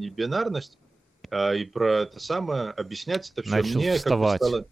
небинарность, а, и про это самое, объяснять это все. Начал мне вставать. Как стало...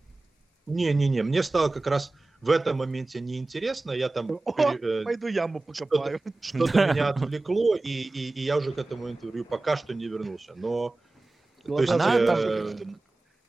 Не-не-не, мне стало как раз в этом моменте неинтересно, я там... О, э, пойду яму покопаю. Что-то, что меня отвлекло, и, и, и я уже к этому интервью пока что не вернулся. Но... То есть, э...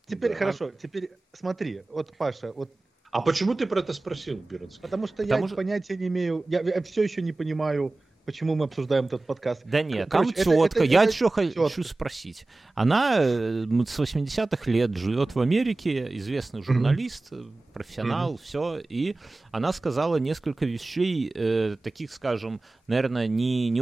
Теперь да. хорошо, теперь смотри, вот Паша, вот а почему ты про это спросил, Бирнский? Потому что Потому я что... понятия не имею, я, я все еще не понимаю почему мы обсуждаем этот подкаст. Да нет, Короче, там тетка. Это, это, Я это тетка. хочу спросить. Она э, с 80-х лет живет в Америке, известный журналист, mm-hmm. профессионал, mm-hmm. все. И она сказала несколько вещей, э, таких, скажем, наверное, не, не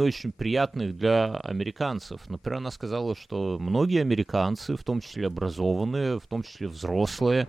очень приятных для американцев. Например, она сказала, что многие американцы, в том числе образованные, в том числе взрослые,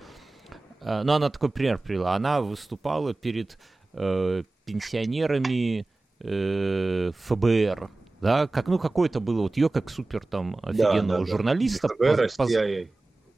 э, ну, она такой пример привела. Она выступала перед э, пенсионерами э, ФБР, да, как, ну, какой-то было, вот ее как супер там офигенного да, да, журналиста. Да. ФБР, поз, поз...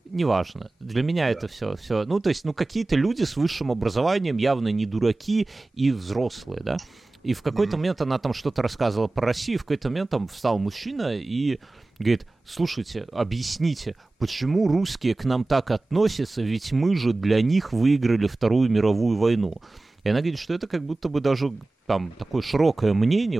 Неважно. Для меня да. это все, все. Ну, то есть, ну, какие-то люди с высшим образованием явно не дураки и взрослые, да. И в какой-то mm-hmm. момент она там что-то рассказывала про Россию, в какой-то момент там встал мужчина и говорит, слушайте, объясните, почему русские к нам так относятся, ведь мы же для них выиграли Вторую мировую войну. И она говорит, что это как будто бы даже там такое широкое мнение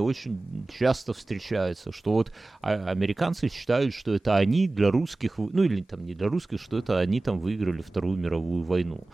очень часто встречается, что вот а, американцы считают, что это они для русских, ну или там не для русских, что это они там выиграли Вторую мировую войну.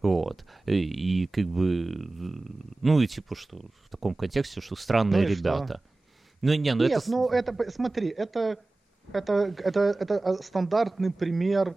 Вот. И, и как бы, ну и типа, что в таком контексте, что странные ну ребята. Что? Ну, не, ну Нет, это... ну это, смотри, это, это, это, это а, стандартный пример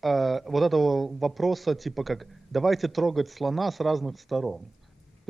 э, вот этого вопроса, типа как давайте трогать слона с разных сторон.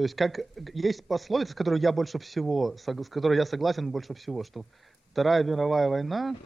То есть как есть пословица, с которой я больше всего, с которой я согласен больше всего, что Вторая мировая война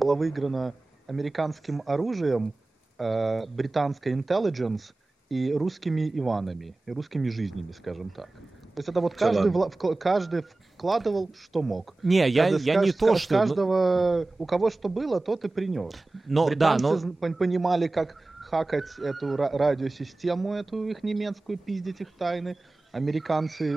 была выиграна американским оружием, э, британской intelligence и русскими Иванами, и русскими жизнями, скажем так. То есть это вот каждый, вла- каждый вкладывал, что мог. Не, я, каждый, я не то, что... Каждого, у кого что было, тот и принес. Но, Британцы да, но... понимали, как хакать эту радиосистему, эту их немецкую, пиздить их тайны. Американцы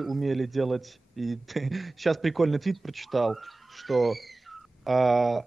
умели делать... И сейчас прикольный твит прочитал, что а,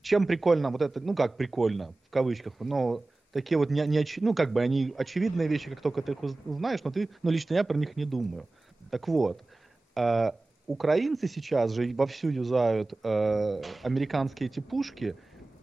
чем прикольно вот это, ну как прикольно, в кавычках, но такие вот не, не оч... ну как бы они очевидные вещи, как только ты их узнаешь, но ты, ну лично я про них не думаю. Так вот, э, украинцы сейчас же вовсю юзают э, американские эти пушки,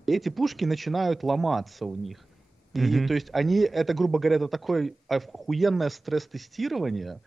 и эти пушки начинают ломаться у них. И, mm-hmm. то есть они, это, грубо говоря, это такое охуенное стресс-тестирование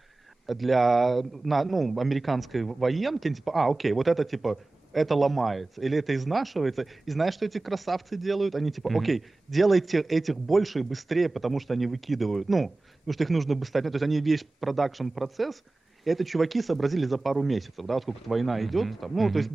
для на, ну, американской военки, типа, а, окей, вот это типа это ломается, или это изнашивается. И знаешь, что эти красавцы делают? Они типа, mm-hmm. окей, делайте этих больше и быстрее, потому что они выкидывают. Ну, потому что их нужно быстрее. То есть они весь продакшн процесс это чуваки сообразили за пару месяцев, да, сколько война идет. Mm-hmm. Там, ну, mm-hmm. то есть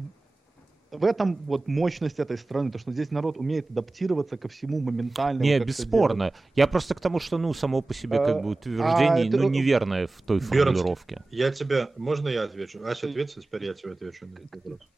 в этом вот мощность этой страны, то что здесь народ умеет адаптироваться ко всему моментально. Не, бесспорно. Я просто к тому, что, ну, само по себе как бы утверждение, а, ну, неверное в той формулировке. Я тебя, можно я отвечу? Ася, ответь, теперь я тебе отвечу на этот вопрос.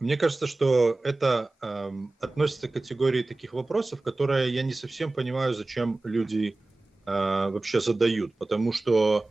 Мне кажется, что это относится к категории таких вопросов, которые я не совсем понимаю, зачем люди а, вообще задают. Потому что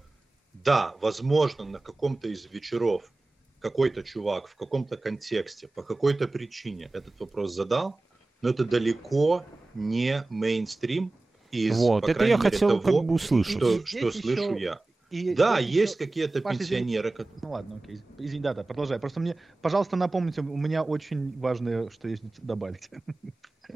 да, возможно, на каком-то из вечеров какой-то чувак в каком-то контексте по какой-то причине этот вопрос задал, но это далеко не мейнстрим из, вот, по это я мере, хотел того, как бы услышать. что, что слышу еще... я. И, да, и, есть еще... какие-то Паша, пенсионеры, которые... Ну ладно, окей. Извини, да, да, продолжай. Просто мне, пожалуйста, напомните, у меня очень важное, что есть добавить.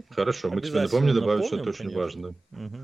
Хорошо, мы тебе напомним, добавить что-то очень важное. Угу.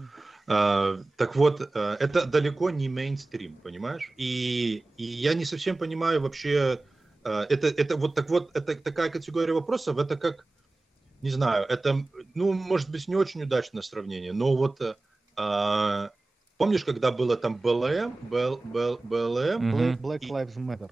А, так вот, э, это далеко не мейнстрим, понимаешь? И, и я не совсем понимаю вообще, это, это вот так вот, это такая категория вопросов, это как, не знаю, это, ну, может быть, не очень удачное сравнение, но вот а, помнишь, когда было там БЛМ, БЛ, БЛ, БЛМ? Black Lives Matter.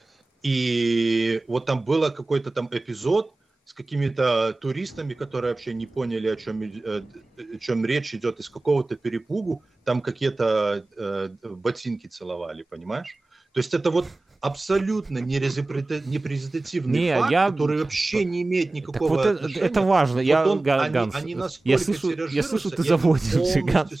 И вот там было какой-то там эпизод, с какими-то туристами, которые вообще не поняли, о чем, э, о чем речь идет, из какого-то перепугу, там какие-то э, ботинки целовали, понимаешь? То есть это вот абсолютно непрезентативный не, факт, я... который вообще не имеет никакого так вот отношения. Это, это важно. Вот я, он, Ганс, они, они я, слышу, я слышу, ты заводишься, Ганс.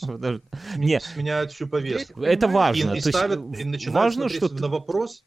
Не. Сменяют всю повестку. Это важно. И, и, ставят, и начинают важно, что на вопрос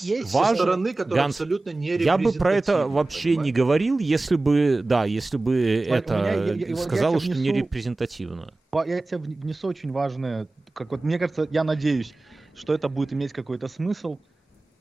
есть важно, стороны, которая Ганс, абсолютно не Я бы про это вообще понимаешь? не говорил, если бы, да, если бы Смотри, это я, я, сказал, что внесу, не репрезентативно. Я тебе внесу очень важное, как вот мне кажется, я надеюсь, что это будет иметь какой-то смысл.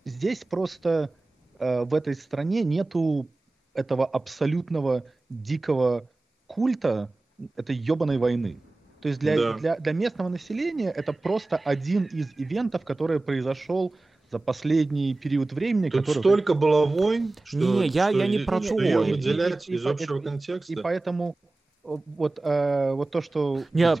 Здесь просто э, в этой стране нету этого абсолютного дикого культа этой ебаной войны. То есть для, да. для, для местного населения это просто один из ивентов, который произошел за последний период времени, Тут который... столько было войн, что, Не, я- что я не про то. выделять и- из и- общего и- контекста. И поэтому вот, э, вот то, что... Не, вот,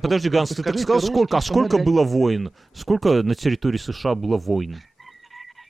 подожди, Ганс, ты так сказал, русским, сколько? А сколько было войн? Сколько на территории США было войн?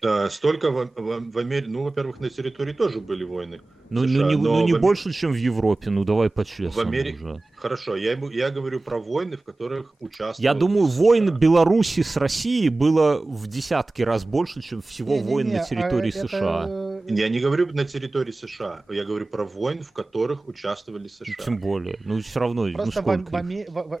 Да, столько в, в, в Америке, ну, во-первых, на территории тоже были войны. Ну, США, ну, не, но ну, не в больше, чем в Европе, ну давай по-честному В Америке- уже. Хорошо, я, я говорю про войны, в которых участвовали... Я думаю, США. войн Беларуси с Россией было в десятки раз больше, чем всего Не-не-не, войн на а территории это, США. э, Я не говорю на территории США, я говорю про войн, в которых участвовали Ну, США. Тем более. Ну, все равно, ну Просто в, сколько в? Аме- в- в-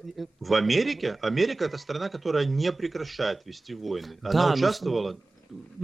э, В Америке? Америка это страна, которая не прекращает вести войны. Она Да, ну, участвовала. Ну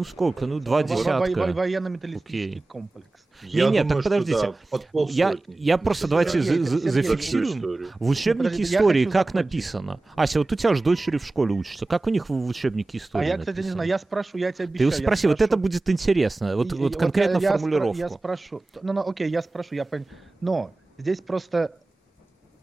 сколько? Ну, два десятка. Военно-металлистический Окей. комплекс. Я Не-не, думаю, так подождите. да, под Я, я просто Ну, давайте Сергей, за- Сергей, зафиксируем. В учебнике Подождите, я истории как закончить. написано? Ася, вот у тебя же дочери в школе учатся. Как у них в, учебнике А истории я, кстати, не знаю, я спрошу, я тебе Ты обещаю. я спроси, вот это будет интересно. Вот, И- вот конкретно я- я спро- формулировку. Я спрошу. Ну, ну, окей, я спрошу, я понял. Но здесь просто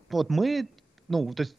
вот мы, ну, то есть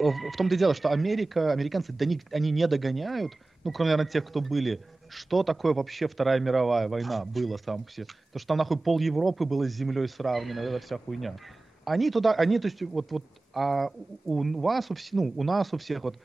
в, в том-то и дело, что Америка, американцы, да не- они не догоняют, ну, кроме, наверное, тех, кто были, что такое вообще Вторая мировая война была по себе. То, что там нахуй пол Европы было с землей сравнено, это вся хуйня. Они туда, они, то есть, вот, вот, а у, у вас, у, вс- ну, у нас у всех, вот,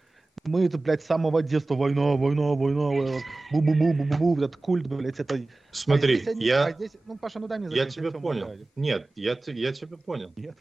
мы это, блядь, с самого детства война, война, война, война, бу-бу-бу-бу-бу, этот культ, блядь, это... Смотри, а здесь они- я, а здесь- ну, Паша, ну дай мне я тебя понял. умоляю. Нет, я, я тебя понял. Нет.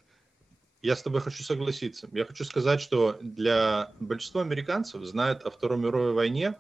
Я с тобой хочу согласиться. Я хочу сказать, что для большинства американцев знают о Второй мировой войне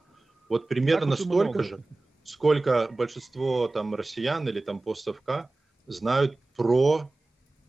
вот примерно Так столько много. же, сколько большинство там россиян или там постсовка знают про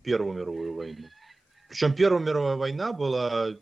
Первую мировую войну. Причем Первая мировая война была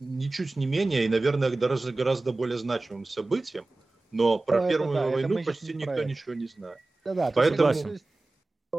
ничуть не менее и, наверное, гораздо, гораздо более значимым событием, но про это Первую да, это войну щас почти никто про это. ничего не знает. Да-да, то Поэтому- есть,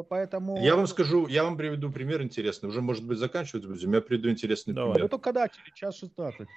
Поэтому... Я вам скажу, я вам приведу пример интересный. Уже, может быть, заканчивать будем. Я приведу интересный Давай. пример. Ну только да, через час 16.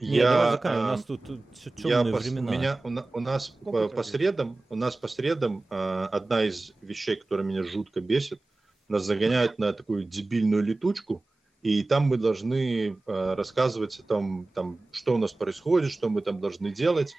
Не, давай заканчивай, а, у нас тут, тут Я темные пос- времена. у меня у, на- у нас по, по средам у нас по средам а, одна из вещей, которая меня жутко бесит, нас загоняют на такую дебильную летучку, и там мы должны а, рассказывать о том, там, что у нас происходит, что мы там должны делать,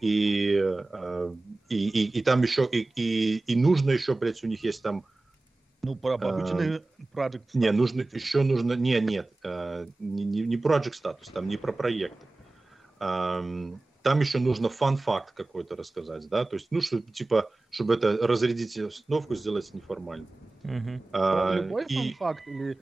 и а, и, и, и там еще и, и, и нужно еще, блядь, у них есть там Ну, про А, обычный project. не, status. нужно, еще нужно, не, нет, э, не, не, не project статус, там не про проекты. Ам, Там еще нужно фан-факт какой-то рассказать, да, то есть, ну, что, типа, чтобы это разрядить обстановку, сделать неформально. Про А, Любой и факт или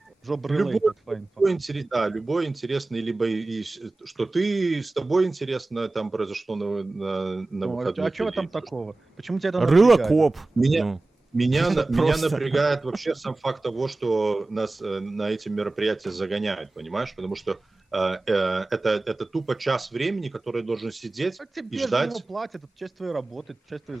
job Любой- любой, интерес, да, любой интересный, либо и, с- что ты, с тобой интересно там произошло на, на, на Ну, а выходных а чего там такого? Почему тебя это Рыло коп. Меня, Ну, Меня, на- меня напрягает вообще сам факт того, что нас э, на эти мероприятия загоняют, понимаешь? Потому что э, э, это, это тупо час времени, который должен сидеть. А тебе и ждать. его платят, это часть твоей работы, часть твоей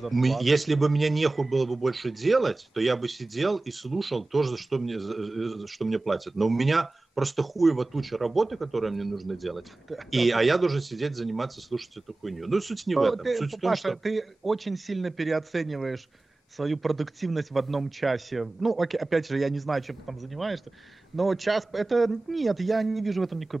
зарплаты. если бы мне нехуй было бы больше делать, то я бы сидел и слушал то, за что мне, за- за что мне платят. Но у меня просто хуево туча работы, которую мне нужно делать. И, а я должен сидеть, заниматься, слушать эту хуйню. Ну, суть не в этом. ты, Суть в том, Паша, что... ты очень сильно переоцениваешь свою продуктивность в одном часе. Ну, окей, опять же, я не знаю, чем ты там занимаешься, но час, это нет, я не вижу в этом никакой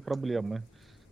проблемы.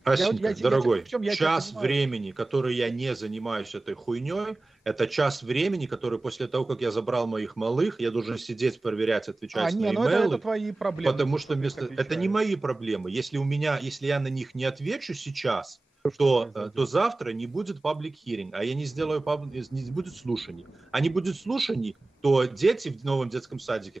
Асенька, я- я- дорогой, причем я час времени, который я не занимаюсь этой хуйней, это час времени, который после того, как я забрал моих малых, я должен сидеть, проверять, отвечать А, на не, ну это, имейлы, это твои проблемы. потому что вместо... это не мои проблемы. Если у меня, если я на них не отвечу сейчас, то, э, то завтра не будет public hearing, а я не сделаю паб- не будет слушаний. А не будет слушаний, то дети в новом детском садике,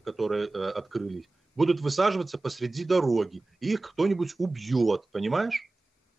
которые э, открылись, будут высаживаться посреди дороги, и их кто-нибудь убьет, понимаешь?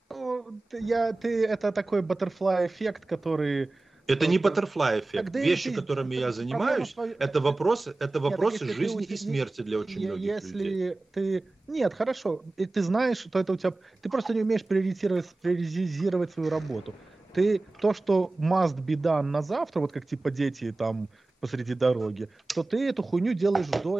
Ну, я, ты, это такой butterfly эффект, который... Это не butterfly эффект. Тогда Вещи, ты- которыми я проблема занимаюсь, твоя- это вопросы, это вопросы если ты жизни у и смерти для очень Е- многих если людей. ты... Нет, хорошо, и ты знаешь, что это у тебя... Ты просто не умеешь приоритизировать, приоритизировать свою работу. Ты то, что must be done на завтра, вот как типа дети там посреди дороги, то ты эту хуйню делаешь до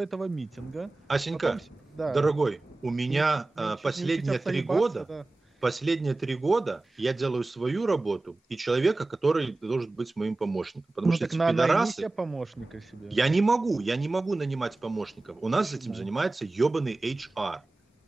этого митинга. Асенька, потом да. дорогой, у меня Ну, а, не последние три года, да. Последние три года я делаю свою работу и человека, который должен быть моим помощником. Потому Ну что так эти на, найми пидорасы... помощника себе. Я не могу, я не могу нанимать помощников. У нас этим Почему? занимается ебаный HR,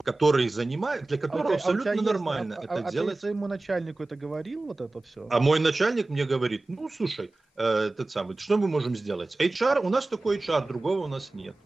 который занимает, для которого а абсолютно есть, нормально а, это а, делать. А ты своему начальнику это говорил, вот это все? А мой начальник мне говорит, ну, слушай, э, этот самый, что мы можем сделать? HR, у нас такой HR, другого у нас нет.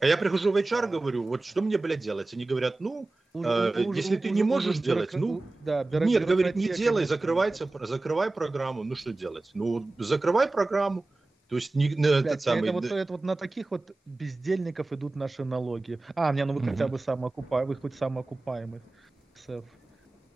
А я прихожу в HR, говорю, вот что мне, блядь, делать? Они говорят, ну, у, э, у, если у, ты не можешь уже делать, бюрокра... ну, да, нет, говорит, не делай, закрывайте, закрывай программу, ну, что делать? Ну, закрывай программу, то есть не, Блядь, этот самый... это, вот, это вот на таких вот бездельников идут наши налоги. А, не, ну вы хотя бы самоокупаемый, вы хоть самоокупаемый.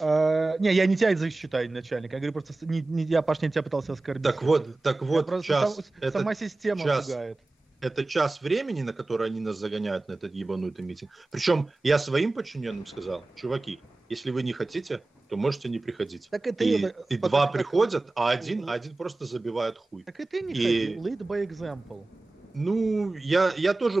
А, не, я не тебя засчитаю начальник. Я говорю просто, не, не, я, Паш, не тебя пытался оскорбить. Так вот, так вот, просто, час. Сам, сама система час, пугает. Это час времени, на который они нас загоняют на этот ебанутый митинг. Причем я своим подчиненным сказал, чуваки, если вы не хотите, то можете не приходить. Так это и, это, и два так, приходят, а один, один просто забивает хуй. Так и ты не и... ходи, lead by example. Ну, я, я тоже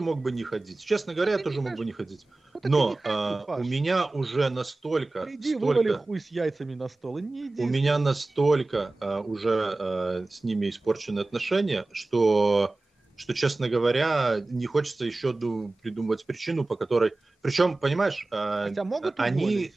мог бы не ходить. Честно говоря, я тоже мог бы не ходить. Ну, Но не ходи, а, у меня уже настолько... Иди столько... вывали хуй с яйцами на стол и не иди. У меня настолько а, уже а, с ними испорчены отношения, что, что, честно говоря, не хочется еще придумывать причину, по которой... Причем, понимаешь, а, Хотя могут они... Уволить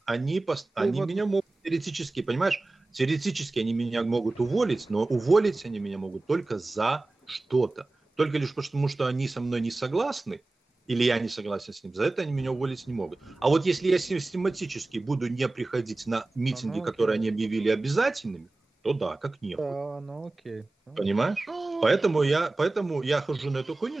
они, пост... они вот... меня могут теоретически, понимаешь, теоретически они меня могут уволить, но уволить они меня могут только за что-то. Только лишь потому, что они со мной не согласны, или я не согласен с ним, за это они меня уволить не могут. А вот если я систематически буду не приходить на митинги, ага, которые они объявили обязательными, то да, как не. Да, ну окей. Понимаешь? Ну, поэтому я, поэтому я хожу на эту хуйню,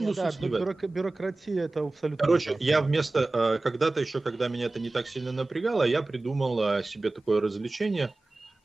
но да, бюрок, бюрократия это абсолютно. Короче, я вместо э, когда-то еще, когда меня это не так сильно напрягало, я придумал себе такое развлечение.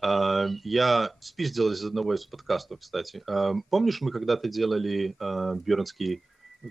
Э, я спиздил из одного из подкастов, кстати. Э, помнишь, мы когда-то делали э, Бюрнский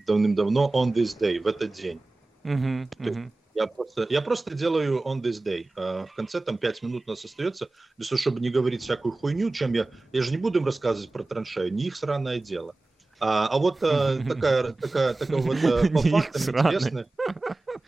давным-давно on this day в этот день. Uh-huh, uh-huh. Я просто, я просто делаю on this day. Uh, в конце там 5 минут у нас остается, для того, чтобы не говорить всякую хуйню, чем я... Я же не буду им рассказывать про траншею, не их сраное дело. А, а вот а, такая, такая, такая вот а, по фактам интересная.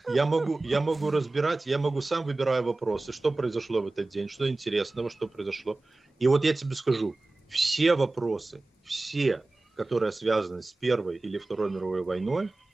Я могу, я могу разбирать, я могу сам выбираю вопросы, что произошло в этот день, что интересного, что произошло. И вот я тебе скажу, все вопросы, все, которые связаны с Первой или Второй мировой войной, а,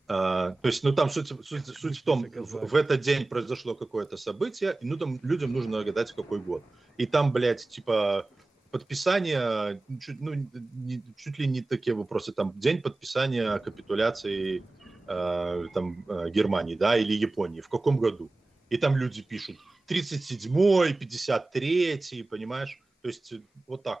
то есть, ну там суть, суть, суть в том, в, в этот день произошло какое-то событие, и ну там людям нужно гадать, какой год. И там, блядь, типа подписание, чуть, ну, не, чуть ли не такие вопросы, там день подписания капитуляции э, там, э, Германии, да, или Японии, в каком году? И там люди пишут 37-й, 53-й, понимаешь? То есть э, вот так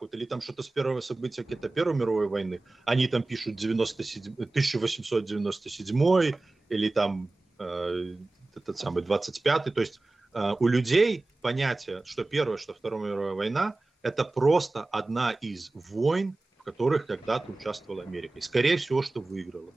вот. Или там что-то с первого события какие-то Первой мировой войны. Они там пишут 97, 1897 или там э, этот самый 25 То есть э, у людей понятие, что Первая, что Вторая мировая война, это просто одна из войн, в которых когда-то участвовала Америка. И скорее всего, что выиграла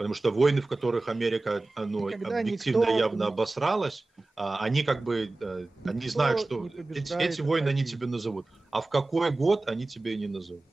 потому что войны, в которых Америка ну, объективно никто... явно обосралась, а, они как бы, э, никто они знают, что эти, эти войны они тебе назовут, а в какой год они тебе не назовут.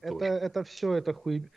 Это, это все, это хуй...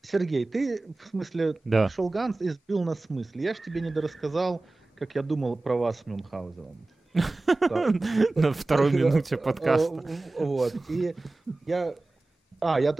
Сергей, ты, в смысле, да. Шолганс избил на смысле. Я ж тебе не дорассказал, как я думал про вас с Мюнхгаузеном. На второй минуте подкаста. Вот. И я а, я,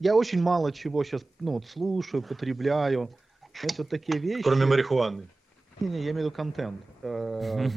я очень мало чего сейчас ну, вот, слушаю, потребляю. Это вот такие вещи. Кроме марихуаны. Не-не, я имею в виду контент. Э,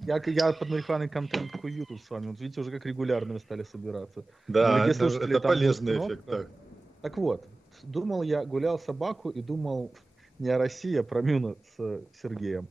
я, я под марихуаной контент кую тут с вами. Вот видите, уже как регулярно мы стали собираться. Да, это, это полезный эффект. Так. так вот, думал я, гулял собаку и думал не о России, а про Мюна с Сергеем.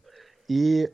И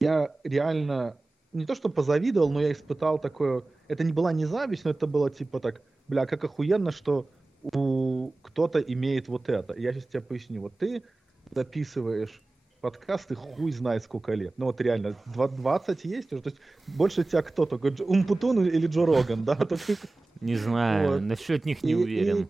я реально не то что позавидовал, но я испытал такое это не была не зависть, но это было типа так, бля, как охуенно, что у кто-то имеет вот это. Я сейчас тебе поясню. Вот ты записываешь подкасты хуй знает сколько лет. Ну вот реально, 20 есть уже? То есть больше тебя кто только? Умпутун или Джо Роган, да? Не знаю, насчет них не уверен.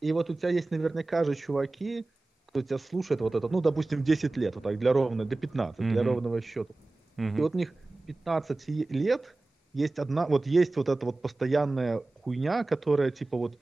И вот у тебя есть наверняка же чуваки, кто тебя слушает вот это, ну, допустим, 10 лет, вот так, для ровно, до 15, для ровного счета. И вот у них 15 лет, есть одна, вот есть вот эта вот постоянная хуйня, которая типа вот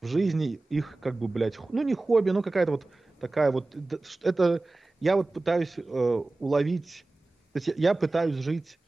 в жизни их как бы, блядь, ну не хобби, ну какая-то вот такая вот, это, я вот пытаюсь э, уловить, то есть я, я пытаюсь жить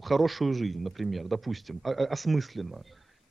хорошую жизнь, например, допустим, осмысленно.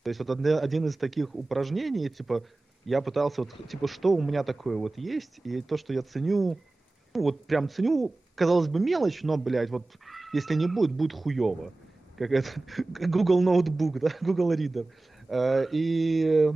То есть вот один из таких упражнений, типа, я пытался вот, типа, что у меня такое вот есть, и то, что я ценю, ну, вот прям ценю, казалось бы, мелочь, но, блядь, вот если не будет, будет хуево. Как это, Google Notebook, да, Google Reader. Э, и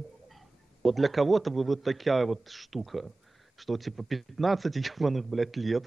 вот для кого-то бы вот такая вот штука, что типа 15 ебаных, блядь, лет,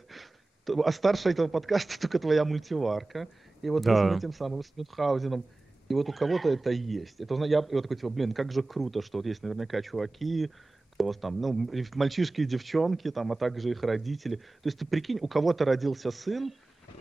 а старше этого подкаста только твоя мультиварка. И вот да. с этим самым с Мюнхгаузеном. И вот у кого-то это есть. Это я и вот такой, типа, блин, как же круто, что вот есть наверняка чуваки, у вас там, ну, мальчишки и девчонки, там, а также их родители. То есть ты прикинь, у кого-то родился сын,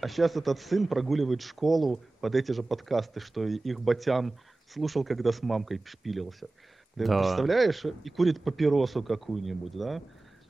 а сейчас этот сын прогуливает школу под эти же подкасты, что их батян слушал, когда с мамкой шпилился. Ты да. представляешь? И курит папиросу какую-нибудь, да?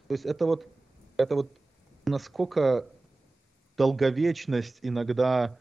То есть это вот, это вот насколько долговечность иногда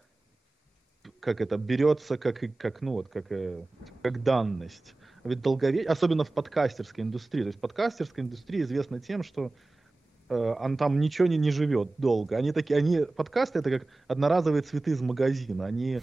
как это берется как как ну вот как э, как данность ведь долгове особенно в подкастерской индустрии то есть подкастерская индустрия известна тем что он там ничего не, не живет долго они такие они подкасты это как одноразовые цветы из магазина они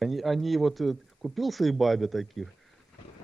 они они вот э, купил своей бабе таких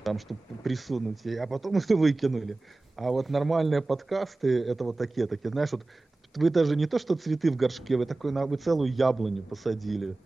там чтобы присунуть ей а потом их выкинули а вот нормальные подкасты это вот такие такие знаешь вот вы даже не то что цветы в горшке вы такой вы целую яблоню посадили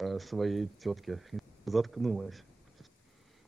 Э, своей тетке. Заткнулась.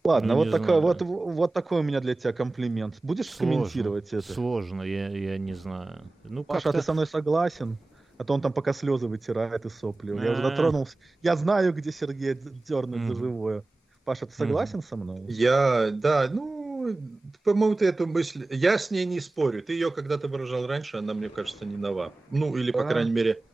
Ладно, ну, вот, такой, вот, вот такой у меня для тебя комплимент. Будешь сложно, комментировать это? Сложно, я, я не знаю. Ну, Паша, а ты со мной согласен? А то он там пока слезы вытирает и сопли. Я уже дотронулся. Я знаю, где Сергей дернуть за живое. Паша, ты согласен со мной? Я, да, ну, по-моему, ты эту мысль... Я с ней не спорю. Ты ее когда-то выражал раньше, она, мне кажется, не нова. Ну, или, по а? крайней мере,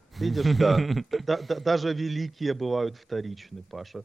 Видишь, да даже великие бывают вторичны, Паша.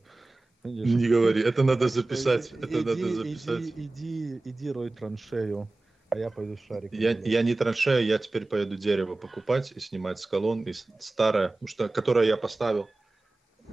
Видишь? Не говори, это надо записать. Иди, это надо записать. Иди, иди, иди рой траншею, а я пойду шарик. Я, я не траншею, я теперь поеду дерево покупать и снимать с колонн. И старое, что, которое я поставил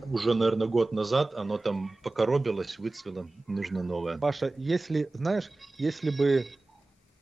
уже, наверное, год назад, оно там покоробилось, выцвело, нужно новое. Паша, если, знаешь, если бы,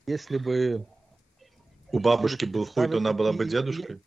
если бы... У бабушки был хуй, то она была бы дедушкой?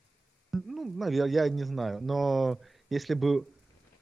Ну, наверное, я не знаю. Но если бы...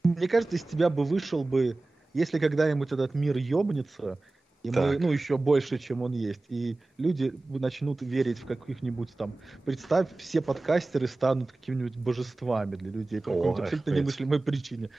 Мне кажется, из тебя бы вышел бы... Если когда-нибудь этот мир ебнется, и так. мы, ну, еще больше, чем он есть. И люди начнут верить в каких-нибудь там... Представь, все подкастеры станут какими-нибудь божествами для людей по какой-то абсолютно немыслимой причине.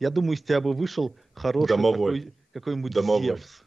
Я думаю, из тебя бы вышел хороший Домовой. такой, какой-нибудь Домовой. Зевс.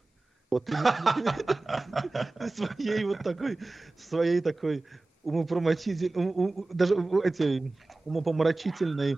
Вот своей вот такой, своей такой умопомрачительной, даже эти, умопомрачительной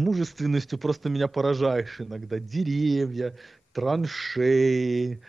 мужественностью просто меня поражаешь иногда. Деревья, траншеи,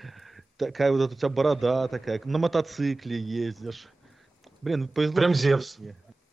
такая вот эта у тебя борода такая, на мотоцикле ездишь. Блин, повезло. Прям Зевс.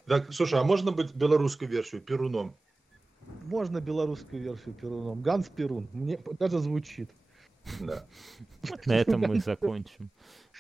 Так, слушай, а можно быть белорусскую версию, Перуном? Можно белорусскую версию Перуном. Ганс Перун. Мне даже звучит. Да. На этом мы закончим.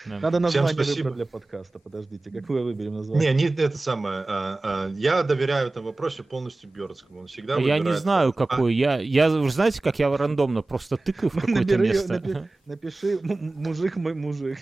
Да. Надо название выбрать для подкаста. Подождите, какое выберем название? Не, не это самое. А, а, я доверяю этому вопросе полностью Бёрдскому. Он всегда а Я не знаю, какой. А... Я, я, вы знаете, как я рандомно просто тыкаю в какое-то место. Напи, напиши, мужик мой мужик.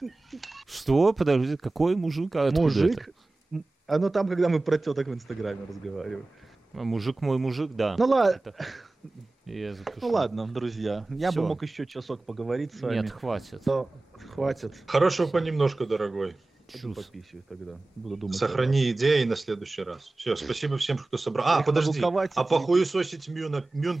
Что? Подожди, какой мужик? А мужик? Это? Оно там, когда мы про теток в Инстаграме разговариваем. А мужик мой мужик, да. Ну ладно. Я Ну ладно, друзья, я Всё. бы мог еще часок поговорить с вами. Нет, хватит. Но хватит. Хорошего понемножку, дорогой. Чувств. тогда. Буду думать. Сохрани идеи на следующий раз. Все, спасибо всем, кто собрал. А, подожди. А похуесосить Мюна, Мюн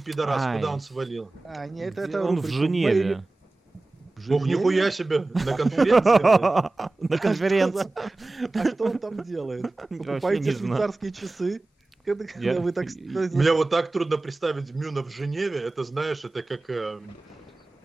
пидорас, Ай. куда он свалил? А, нет, это, это он в Женеве. Ох, нихуя себе, на конференции. На конференции. А что он там делает? Покупаете швейцарские часы? Когда, я, вы так... Мне вот так трудно представить Мюна в Женеве. Это, знаешь, это как... Э,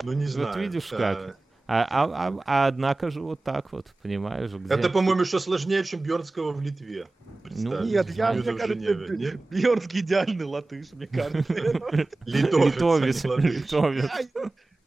ну, не знаю. Вот видишь как. А, а, а, а однако же вот так вот, понимаешь? Где... Это, по-моему, еще сложнее, чем Бьернского в Литве. Ну, нет, я, мне кажется, Бьернский идеальный латыш, мне кажется. Литовец. Литовец.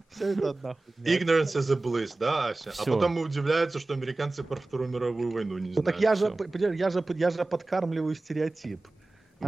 Все это одна Ignorance is a bliss, да, Ася? Все. А потом мы удивляются, что американцы про Вторую мировую войну не ну, знают. Так я же, я, же, я же подкармливаю стереотип.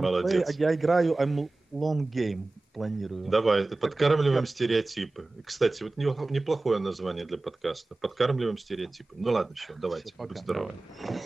Молодец. Play, я играю I'm long game, планирую. Давай, подкармливаем стереотипы. Кстати, вот неплохое название для подкаста. Подкармливаем стереотипы. Ну ладно, все, давайте. Все, пока. Будь здоров. Давай.